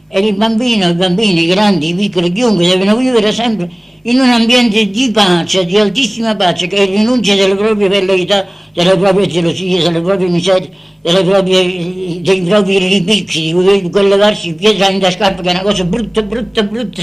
E il bambino, i bambini, i grandi, i piccoli, chiunque devono vivere sempre in un ambiente di pace, di altissima pace, che rinuncia delle proprie velleità, delle proprie gelosie, delle proprie miserie, proprie, dei propri ripicci, di quell'levarsi pietra in da scarpa che è una cosa brutta, brutta, brutta,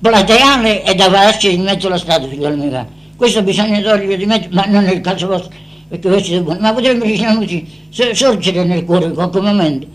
plateale e da farsi in mezzo alla strada, figlio mio caro. Questo bisogna togliere di mezzo, ma non è il caso vostro, perché voi siete buoni. Ma potrebbe, diciamo così, so- sorgere nel cuore in qualche momento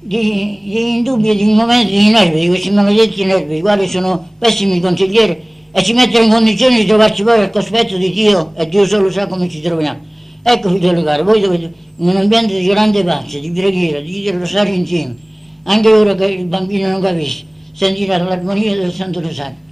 di, di indubbi, di momenti di nervi, di questi maledetti nervi, i quali sono pessimi consiglieri e ci mettono in condizione di trovarci poi al cospetto di Dio e Dio solo sa come ci troviamo. Ecco, figliolo caro, voi dovete in un ambiente di grande pace, di preghiera, di rosario insieme, anche ora che il bambino non capisce, sentire l'armonia del Santo Rosario.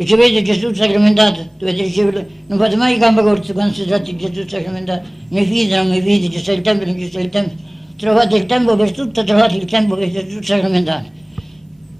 Ricevete Gesù sacramentato, dovete riceverlo, non fate mai gambe corte quando si tratta di Gesù sacramentato, mi fide, non mi fide, ci sta il tempo, non ci sta il tempo, trovate il tempo per tutto, trovate il tempo per Gesù sacramentato.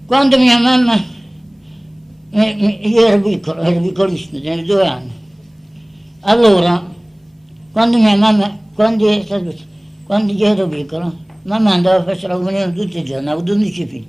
Quando mia mamma, mi- mi- io ero piccolo, ero piccolissimo, tenevo due anni, allora, quando mia mamma, quando, quando io ero piccolo, mamma andava a fare la comunione tutti i giorni, avevo 11 figli,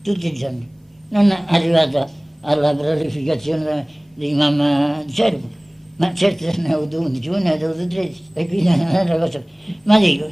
tutti i giorni, non è arrivata alla glorificazione di mamma Cervo, ma certo ne ho avuto 11, poi ne ho avuto 13, e quindi è una cosa. Ma dico,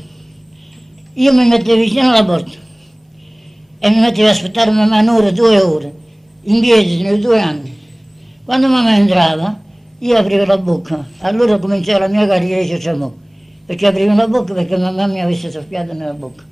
io mi mettevo vicino alla porta e mi mettevo a aspettare mamma un'ora, due ore, in piedi, nei due anni. Quando mamma entrava, io aprivo la bocca, allora cominciava la mia carriera di sociamo, perché aprivo la bocca perché mamma mi avesse soffiato nella bocca.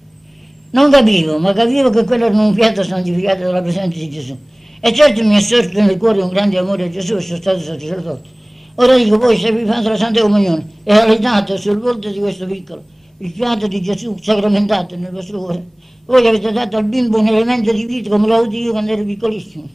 Non capivo, ma capivo che quello era un fiato santificato dalla presenza di Gesù. E certo mi è sorto nel cuore un grande amore a Gesù e sono stato sacerdote. Ora dico, voi se vi fate la Santa Comunione e dato sul volto di questo piccolo il fiato di Gesù sacramentato nel vostro cuore, voi avete dato al bimbo un elemento di vita come l'ho avuto io quando ero piccolissimo.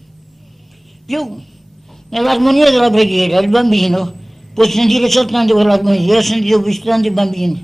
Più, nell'armonia della preghiera, il bambino può sentire soltanto quell'armonia. Io ho sentito più tanti bambini,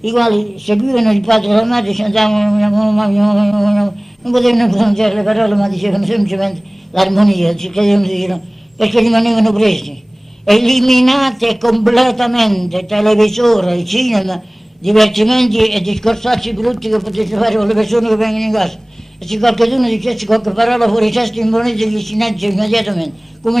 i quali seguivano il padre e la madre, cantavano, non potevano pronunciare le parole, ma dicevano semplicemente l'armonia, cercavano di dire, perché rimanevano presi. Eliminate completamente televisore, cinema, divertimenti e discorsacci brutti che potete fare con le persone che vengono in casa. E se qualcuno dicesse qualche parola fuori testa, imponete gli silenzio immediatamente, come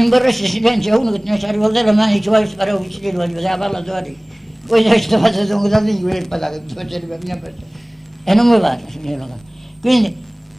imborreste silenzio a uno che ne sa rivoltare la mano e dice, a sparare un vicino, voglio vedere la palla tua lì. Poi se stavate con tanti di quelle patate, che facete per mia persona. E non mi pare, signora. Quindi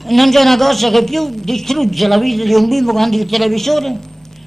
non c'è una cosa che più distrugge la vita di un bimbo quando il televisore,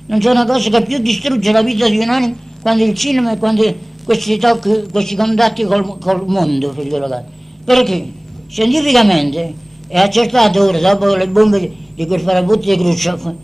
non c'è una cosa che più distrugge la vita di un animo quando il cinema e quando questi tocchi, questi contatti col, col mondo, figliolo caro. Perché scientificamente è accertato ora, dopo le bombe di quel farabutto di Khrushchev,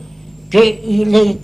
che le-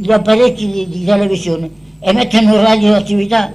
gli apparecchi di, di televisione emettono radioattività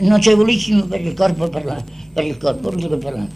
nocevolissime per il corpo per, la, per il corpo, per la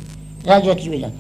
radioattività.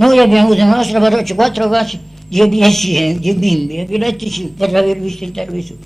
Noi abbiamo avuto nella nostra parrocchia quattro casi di epilessia, di bimbi epilettici per aver visto il televisore,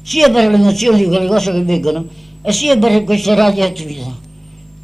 sia per l'emozione di quelle cose che vengono sia per queste radioattività.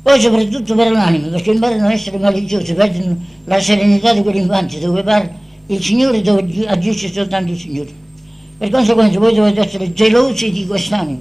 Poi soprattutto per l'anima, perché imparano a essere maliziosi, perdono la serenità di quell'infanzia dove parla il Signore, dove agisce soltanto il Signore. Per conseguenza voi dovete essere gelosi di quest'anima,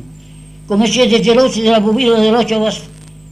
come siete gelosi della pupilla dell'occhio vostro,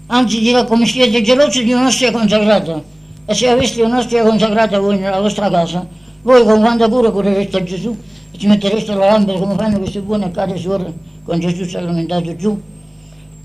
anzi dirò come siete gelosi di un'ostia consacrata. E se aveste un'ostia consacrata voi nella vostra casa, voi con quanta cura curereste a Gesù e ci mettereste la lampada come fanno queste buone care suore con Gesù sacramentato giù.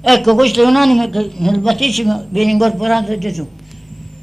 Ecco, questa è un'anima che nel battesimo viene incorporata a Gesù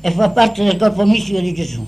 e fa parte del corpo mistico di Gesù.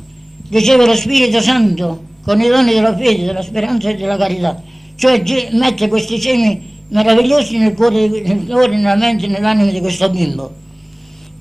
Riceve lo Spirito Santo con i doni della fede, della speranza e della carità, cioè mette questi semi meravigliosi nel cuore, nel cuore, nella mente e nell'anima di questo bimbo.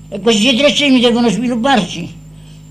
E questi tre semi devono svilupparsi.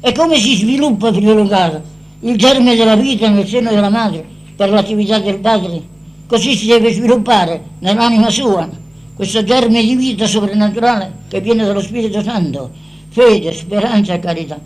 E come si sviluppa, figliolo caro? Il germe della vita nel seno della madre, per l'attività del padre. Così si deve sviluppare nell'anima sua questo germe di vita soprannaturale che viene dallo Spirito Santo, fede, speranza e carità.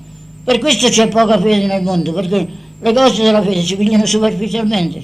Per questo c'è poca fede nel mondo, perché le cose della fede si pigliano superficialmente.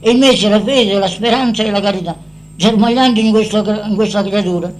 E invece la fede, la speranza e la carità, germogliando in, questo, in questa creatura,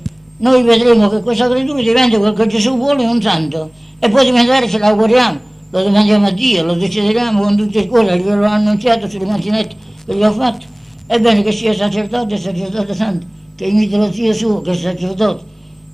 noi vedremo che questa creatura diventa quel che Gesù vuole un santo e può diventare se l'auguriamo, lo domandiamo a Dio, lo desideriamo con tutto il cuore, glielo ho annunziato sulle macchinette che gli ho fatto. È bene che sia sacerdote e sacerdote santo, che imiti lo zio suo che è sacerdote,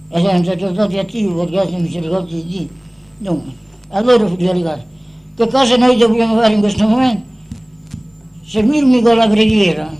ed è un sacerdote attivo perché ha misericordia di Dio. Dunque, allora figlioli cari, che cosa noi dobbiamo fare in questo momento? Seguirmi con la preghiera,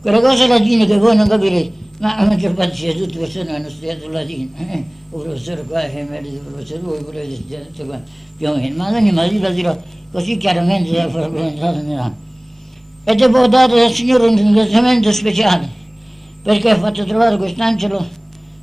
quelle cose latine che voi non capirete, ma la maggior parte sia tutte persone che hanno studiato il latino, eh? il professore qua, il emerito, il professore voi, pure avete studiato tutto quanto, più o meno, ma ogni io lo dirò così chiaramente da farlo entrare nell'anima. E devo dare al Signore un ringraziamento speciale, perché ha fatto trovare quest'angelo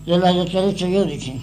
della dottoressa Iodici,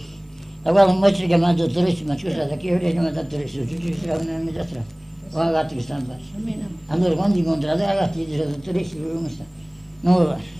la quale un maestro chiamato dottoressa, ma scusate, chi avrebbe chiamato dottoressa? Ci ci sarà una metà strada. O la gatta che sta in basso. Allora quando incontrate la gatta, gli direte dottoressa, come sta? Non lo fa.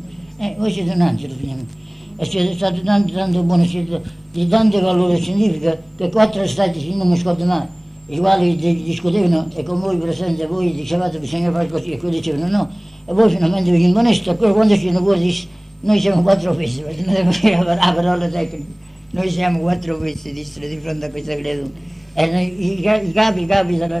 Eh, voi siete un angelo, finalmente. E siete stati tanto, tanto buoni, siete di tanto valore scientifico, che quattro stati, non mi scordo mai, i quali di- discutevano e con voi presente voi dicevate bisogna fare così e quelli dicevano no. E voi finalmente vi imponeste e quello quando ci fuori disse noi siamo quattro pezzi, perché non devo dire la parola tecnica. Noi siamo quattro pezzi, dissero di fronte a questa creatura. Erano i, i capi, i capi della,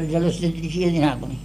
dell'ostetricia di Napoli.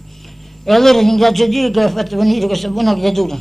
E allora ringrazio Dio che ha fatto venire questa buona creatura.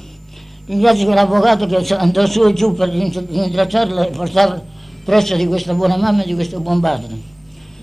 Ringrazio quell'avvocato che andò su e giù per rintracciarla e portarla presso di questa buona mamma e di questo buon padre.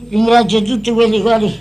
Ringrazio tutti quelli quali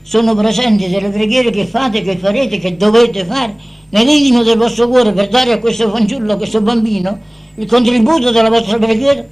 sono presenti delle preghiere che fate, che farete, che dovete fare nell'intimo del vostro cuore per dare a questo fanciullo, a questo bambino, il contributo della vostra preghiera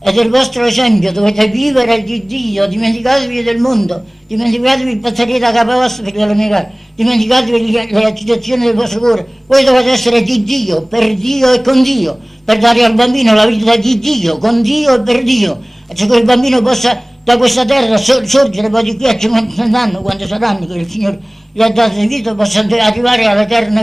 e del vostro esempio. Dovete vivere di Dio, dimenticatevi del mondo, dimenticatevi il passaggio da capo vostro per la mia cara, dimenticatevi le, agitazioni del vostro cuore. Voi dovete essere di Dio, per Dio e con Dio, per dare al bambino la vita di Dio, con Dio e per Dio. E se quel bambino possa da questa terra sor- sorgere poi di qui a 50 anni, quando saranno che il Signore gli ha dato di vita, possa arrivare all'eterna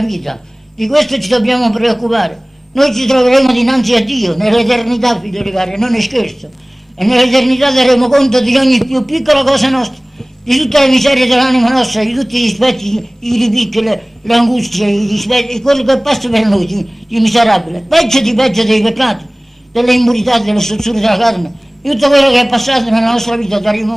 vita. Di questo ci dobbiamo preoccupare. Noi ci troveremo dinanzi a Dio nell'eternità, figlioli cari, non è scherzo. E nell'eternità daremo conto di ogni più piccola cosa nostra, di tutte le miserie dell'anima nostra, di tutti gli aspetti, i ripicchi, le, le angustie, i dispetti, quello che passa per noi di, di miserabile. Peggio di peggio dei peccati, delle impurità, delle strutture della carne, di tutto quello che è passato nella nostra vita, daremo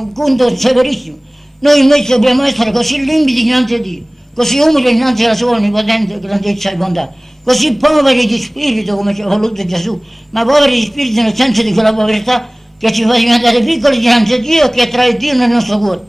un conto severissimo. Noi invece dobbiamo essere così limpidi dinanzi a Dio, così umili dinanzi alla sua onnipotente grandezza e bontà, così poveri di spirito come ci ha voluto Gesù, ma poveri di spirito nel senso di quella povertà che ci fa diventare piccoli dinanzi a Dio e che attrae Dio nel nostro cuore.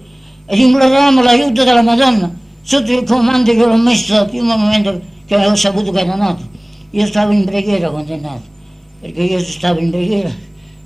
Ed imploriamo l'aiuto della Madonna sotto il comando che l'ho messo dal primo momento che avevo saputo che era nato. Io stavo in preghiera quando è nato, perché io stavo in preghiera,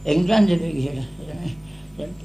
e in grande preghiera,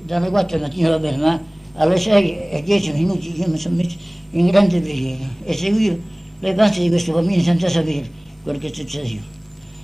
dalle 4 del mattino va bene, ma alle 6 e 10 minuti io mi sono messo in grande preghiera e seguivo le passi di questo bambino senza sapere quello che succedeva.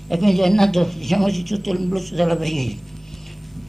E quindi è nato, diciamo così, tutto l'impulso della preghiera.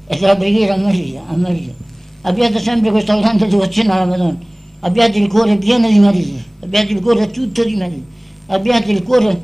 E della preghiera a Maria, a Maria. Abbiate sempre questa grande devozione alla Madonna. Abbiate il cuore pieno di Maria. Abbiate il cuore tutto di Maria. Abbiate il cuore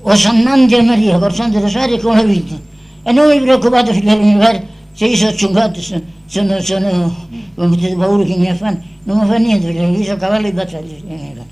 osannante a Maria, col Santo Rosario e con la vita. E non vi preoccupate, figlioli miei se io sono ciuncato, sono, sono, sono, come avete paura che mi affanno, non mi fa niente, figlioli, io sono cavallo di battaglia. figlioli.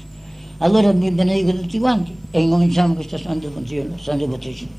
Allora vi benedico tutti quanti e incominciamo questa santa funzione, santa battesimo.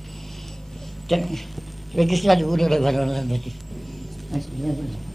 Registrate pure le parole del battesimo.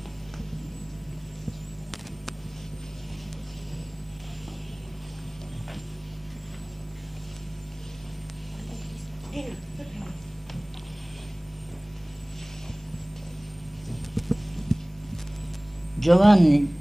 Giovanni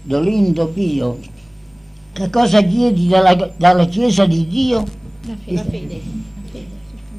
Dolindo Pio, che cosa chiedi dalla, dalla Chiesa di Dio? La fede.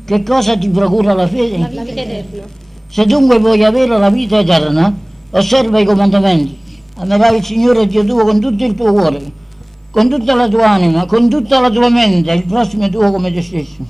Che cosa ti procura la fede? La vita eterna. Se dunque vuoi avere la vita eterna, osserva i comandamenti. Amerai il Signore Dio tuo con tutto il tuo cuore, con tutta la tua anima, con tutta la tua mente, il prossimo tuo come te stesso.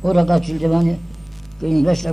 Ora caccio il demonio che investa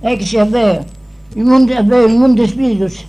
quest'animuccio. Ex è vero, il mondo è vero, il mondo è spiritus,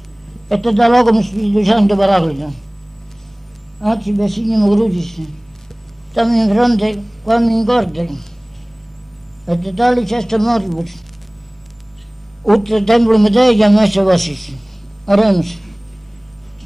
e te dà come Spirito Santo Paraclito. Oggi per Signore Crucis, stiamo in fronte quando incordi, e te tali cesto moribus, utto templo Medei che ha messo vostri. Oremus.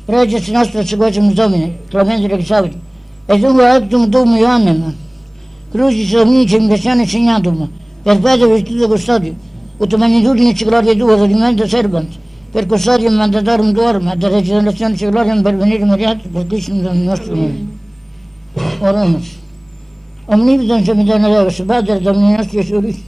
Preces nostras sequacem Domine, clemente rexavit, et dunque actum tuum Ioannem, crucis omnicem Christiane segnatum, perpetua virtute custodio, ut magnitudine gloria tua, rodimento servant, per custodium mandatorum tuorum, ad regenerazione gloriam per venire meriato, per Cristo nostro nome. Oremus. Omnipotens eterna Deus, Pater Domini nostri Gesù Cristo,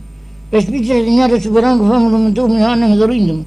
per spingere dignare superanco famulum tuum Ioannem dolindum,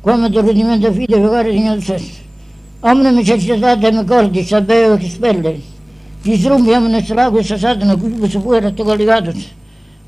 come del redimento fide pecare digno del sesso. Omnem necessitate cordis, sabeo che spelle, disrumbiam nestra questa satana, qui si può retto collegatus.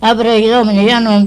Apre i domini, iano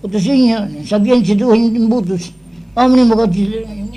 in pietatis tu, ut signore, sapienzi tu in butus, omnimo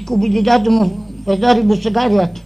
cupiditatum pedaribus cariat,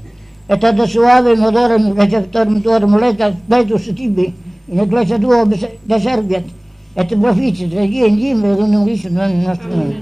et ad suave modorem receptorum tuorum leta betus tibi, in ecclesia tua deserviat, et proficit, regia in gime, et unum visum nel nostro nome.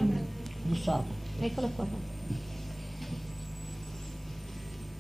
Bussato. Eccolo qua.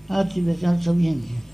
Altri per senza niente.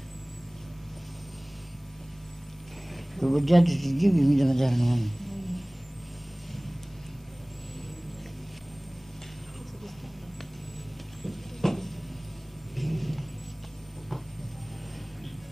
Provoggiate si gibi mi deve dare una mano.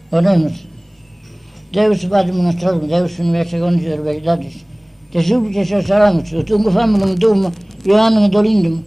Oremos. Deus Padre nuestro, Deus Universo con sus verdades, te suplice se salamus, ut ungu famulum dum, Ioannum dolindum,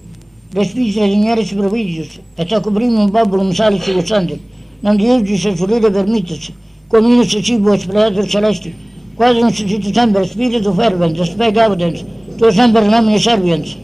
despice dignaris providius, et acubrimum babulum salis et sandim, non diurgis et furire permittus, cominus cibo espleatur celesti, quasi non suscitu semper spiritu fervens, spe gaudens, tuo semper nomine serviens,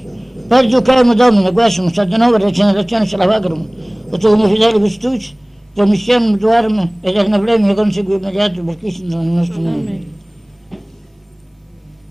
per ducem Domine, quesum, sed novere generationes lavagrum, ut ungu fidelibus tuis, promissionum tuarum, et eterna premia consegui immediato per Cristo nel nostro nome.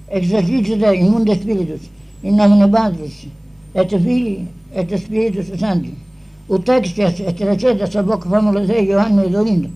Exercite te in mundo spiritus, in nomine Patris, et Filii, et Spiritus Sancti, ut extias et recetas ab hoc famula Dei Ioanne et Olindo,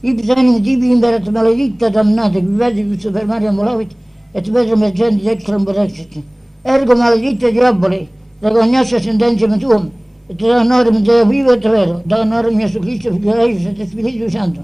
ipis anim tibi imberat maledicta damnate, vivedi super Mariam volavit, et vetrum emergendi dextram vorexit. Ergo maledicta diaboli, recognosce sententiam tuum, et da honorem Deo vivo et vero, da honorem Iesu Christo, Figlio Deus, et Spiritus Santo.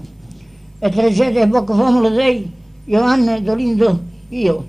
Et recete ab hoc famula Dei Ioanne et Olindo, io,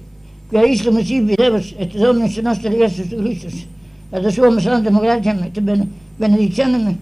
quia iscum sibi Deus, et Dominus nostri Iesus Christus, ad suam sanctam gratiam et ben, benedictionem,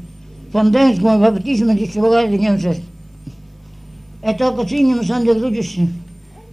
fondens cum baptismo di slogare di Gnem Sest. Et hoc signum Sancta Crucis,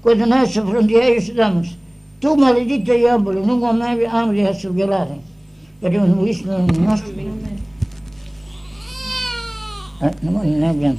quod nos frontierius damus, tu maledicta diaboli, nunc me amri a violare, per un Cristo nostro. Eh, non abbiamo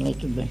letto bene.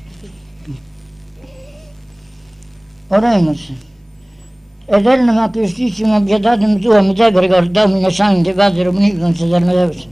Oremus. Eterna ma Christissima pietatem tua, misericordia, Domine Sancte, Pater Omnipotens, eterna Deus,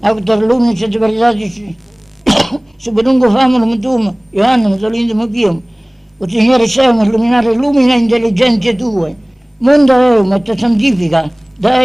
autor lunis et veritatis, superungo famulum tuum, Ioannum, solindum pium, ut Signore seum, illuminare lumina intelligenze tue, mundo eum, et te santifica,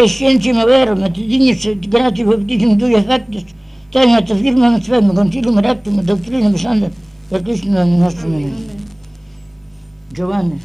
scientiam verum, et dignis et gratis baptism tui effectus, tene et firmam et spem, concilium rectum, et doctrinam sanctam, per Cristo nel nostro nome. Giovanni,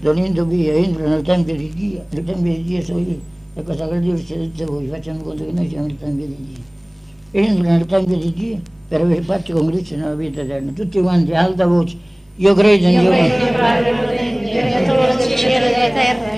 Dolindo via, entra nel Tempio di Dio, il Tempio di Dio sono io, e cosa che Dio ci detto voi, facciamo conto che noi siamo il Tempio di Dio. Entra nel Tempio di Dio per avere parte con Cristo nella vita eterna. Tutti quanti, alta voce, io credo in Io Dio. credo in Padre potente, creatore del cielo e della terra,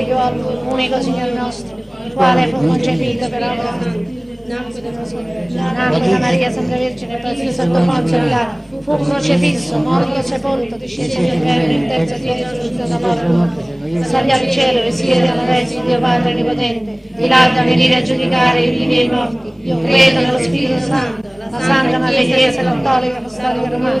in figliolo, unico Signore nostro, il quale fu concepito per amore. Nacque da Maria Santa Vergine, poi sotto Ponzio Pilato, fu crocifisso, morto, sepolto, nel cielo, il terzo giorno risuscitato da morte. Salì al cielo e siede alla destra di Dio Padre Onnipotente, di là da venire a giudicare i vivi e i morti. Io credo nello Spirito Santo, la Santa Madre Chiesa Cattolica Apostolica Romana, la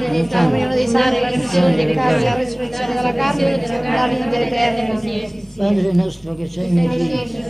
comunione dei santi, la redenzione dei peccati, la resurrezione della carne e la vita eterna. Padre nostro che sei nei cieli,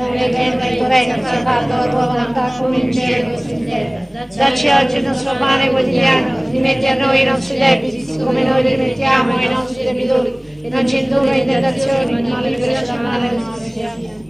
Regna il tuo regno, sia fatta la tua volontà come in cielo così in terra. Dacci oggi il nostro pane quotidiano, rimetti a noi i nostri debiti, come noi li rimettiamo ai nostri debitori, e non ci indurre in tentazione, ma liberaci dal male.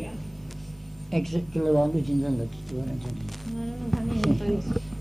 ex che le volte ci danno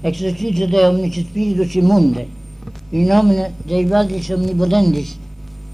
Exercizio de omnici spiritus immunde, in nomine Dei Padris Omnipotentis,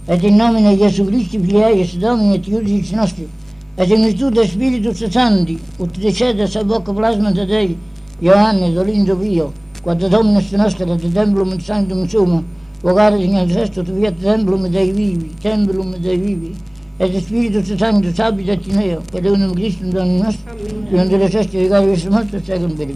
et in nomine Gesù Christi Filiaeis Domini et Iudicis nostri, et in virtute Spiritus Sancti, ut decede sub hoc plasma de Dei, Ioanne, Dolindo Pio, quod Dominus nostra et templum sanctum sum, vocare in ancestro tu viet templum Dei vivi, templum Dei vivi, et Spiritus Sanctus habitat in eo, per unum Christum Domini nostro, che non delle ceste vicari verso nostro, secum per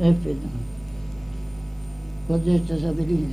me. E fede. Codesta sapelina,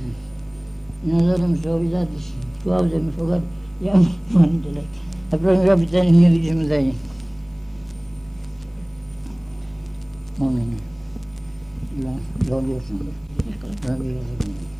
in adorem suavitatis, suavitem focat, iam mandele. E proprio capitani mio vice medaglia. Amen. La l'olio santo. La via santo.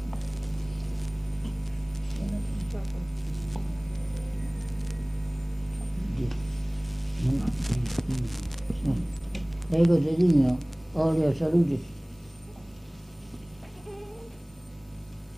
Ego te digno, olio salutis.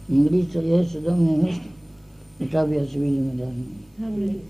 In Cristo Gesù Domine nostro, et abbia subito medaglia. Amen.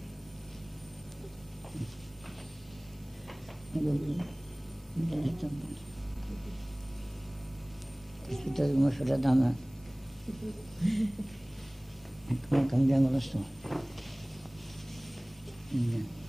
Aspettate come farà da me. Ecco, cambiamo la storia. Andiamo.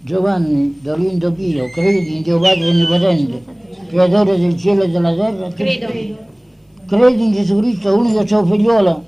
Giovanni Dolindo Pio, credi in Dio Padre Onnipotente, creatore del cielo e della terra? Credo. Credi in Gesù Cristo, unico suo figliolo,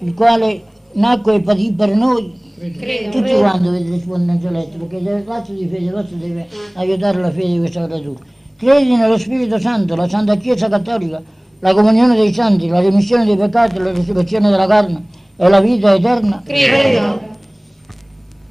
il quale nacque e patì per noi? Credo. Tutti quanti dovete rispondere in letto, perché il lazzo di fede vostra deve aiutare la fede di questa creatura. Credi nello Spirito Santo, la Santa Chiesa Cattolica, la comunione dei santi, la remissione dei peccati, la risurrezione della carne e la vita eterna? Credo.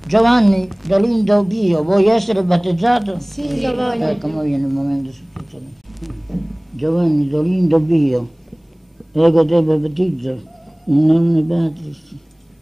Giovanni Dolindo Pio, vuoi essere battezzato? Sì, lo voglio. Ecco, ora viene il momento successivo. Giovanni Dolindo Pio, ego te battezzo, in nome Patris,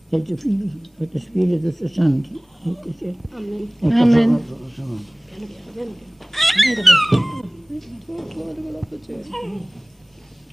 e tuo Figlio, e tuo Spirito Santo. Ecco, sì. Amen. Ecco, Amen. sono-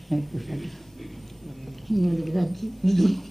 Ecco. Signore, grazie.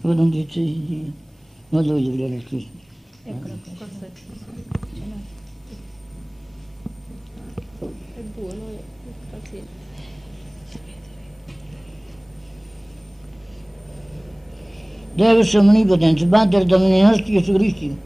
Ora non dice di Dio, ma dove devi vedere il Cristo? È buono, grazie. Deus omnipotens, Pater Domini nostri Gesù Cristo,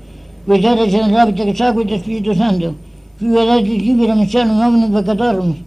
qui terra generabit che sa questo Spirito Santo, qui vedete libera missione nomine peccatorum,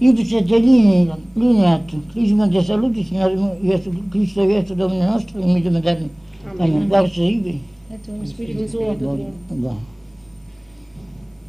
ipse et linea, lineat, crisma de salutis, Signore Gesù Cristo, Gesù Domini nostro, in mitum eterno. Amen. Verso ibi. E tu, Spirito Santo. Buono. Buono.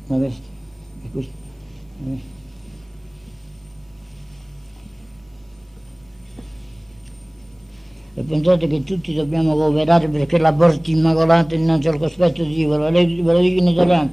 La veste. E questo. La veste. E pensate che tutti dobbiamo cooperare perché l'aborto immacolato innanzi al cospetto di Dio, ve lo dico in italiano.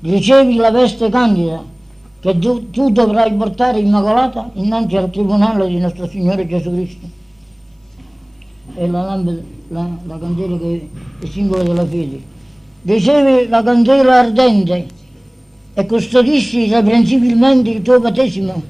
Ricevi la veste candida che tu, tu dovrai portare immacolata innanzi al tribunale di nostro Signore Gesù Cristo. E la lampada, la, la candela che è il simbolo della fede. Ricevi la candela ardente e custodisci irreprensibilmente il tuo battesimo.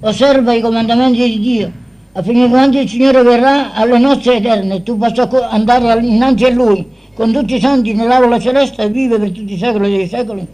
Osserva i comandamenti di Dio affinché quando il Signore verrà alle nozze eterne tu possa andare innanzi a Lui con tutti i santi nell'aula celeste e vive per tutti i secoli dei secoli.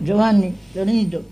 Giovanni, Leonido,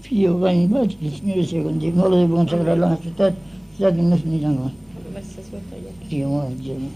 Figlio, vai in pace, il Signore sia con te, modo di consacrare la nostra città, città che non finita ancora. Dio guardi.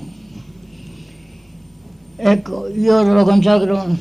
Ecco, io lo consacro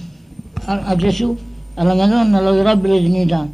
a, a Gesù, alla Madonna, all'adorabile Trinità.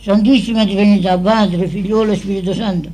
Santissima Trinità, Padre, Figliolo e Spirito Santo,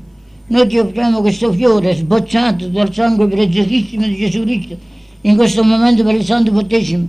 noi ti offriamo questo fiore sbocciato dal sangue preziosissimo di Gesù Cristo in questo momento per il santo battesimo,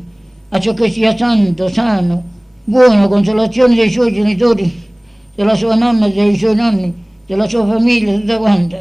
a ciò che sia santo, sano, buona consolazione dei suoi genitori, della sua nonna, dei suoi nonni, della sua famiglia, tutta quanta,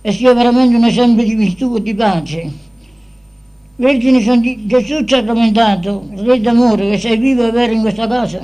e sia veramente un esempio di virtù e di pace. Vergine San Di- Gesù rammentato, Re d'amore, che sei vivo e vero in questa casa,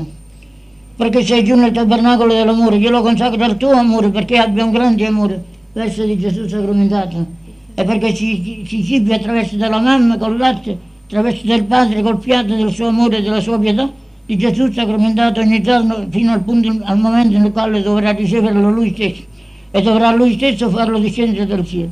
perché sei giù nel tabernacolo dell'amore, io lo consacro al tuo amore perché abbia un grande amore verso di Gesù sacramentato e perché ci, ci cibi attraverso della mamma col latte, attraverso del Padre col fiato del suo amore e della sua pietà, di Gesù sacramentato ogni giorno fino al, punto, al momento nel quale dovrà riceverlo lui stesso e dovrà lui stesso farlo discendere dal cielo.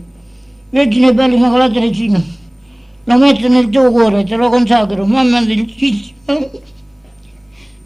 Vergine bella Immacolata Regina, lo metto nel tuo cuore, te lo consacro, mamma del Figlio,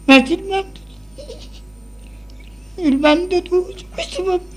metti il manto, il manto tuo questo bambino.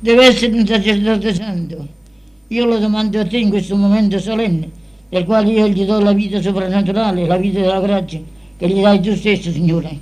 Deve essere un sacerdote santo. Io lo domando a te in questo momento solenne, nel quale io gli do la vita soprannaturale, la vita della grazia, che gli dai tu stesso, Signore.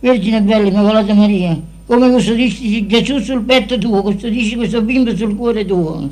Vergine bella, Immacolata Maria, come custodisci Gesù sul petto tuo, custodisci questo bimbo sul cuore tuo,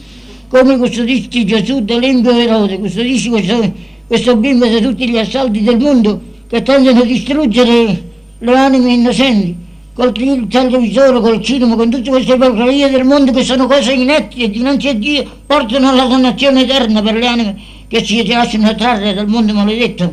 come custodisci Gesù dall'empio Erode, custodisci questo, questo bimbo da tutti gli assalti del mondo che tendono a distruggere le anime innocenti, col televisore, col cinema, con tutte queste porcherie del mondo che sono cose inetti e dinanzi a Dio portano alla dannazione eterna per le anime che si lasciano attrarre dal mondo maledetto.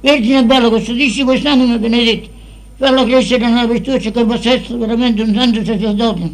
Vergine bella, custodisci quest'anima benedetta, falla crescere nella virtù che possa essere veramente un santo sacerdote.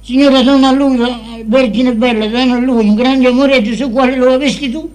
Signore, dona a lui, Vergine bella, dona a lui un grande amore a Gesù quale lo avesti tu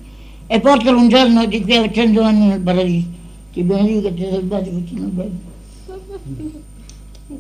e portalo un giorno di qui a cento anni nel paradiso. Ti benedico e ti salvati, cucina bella.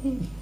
Mm-hmm.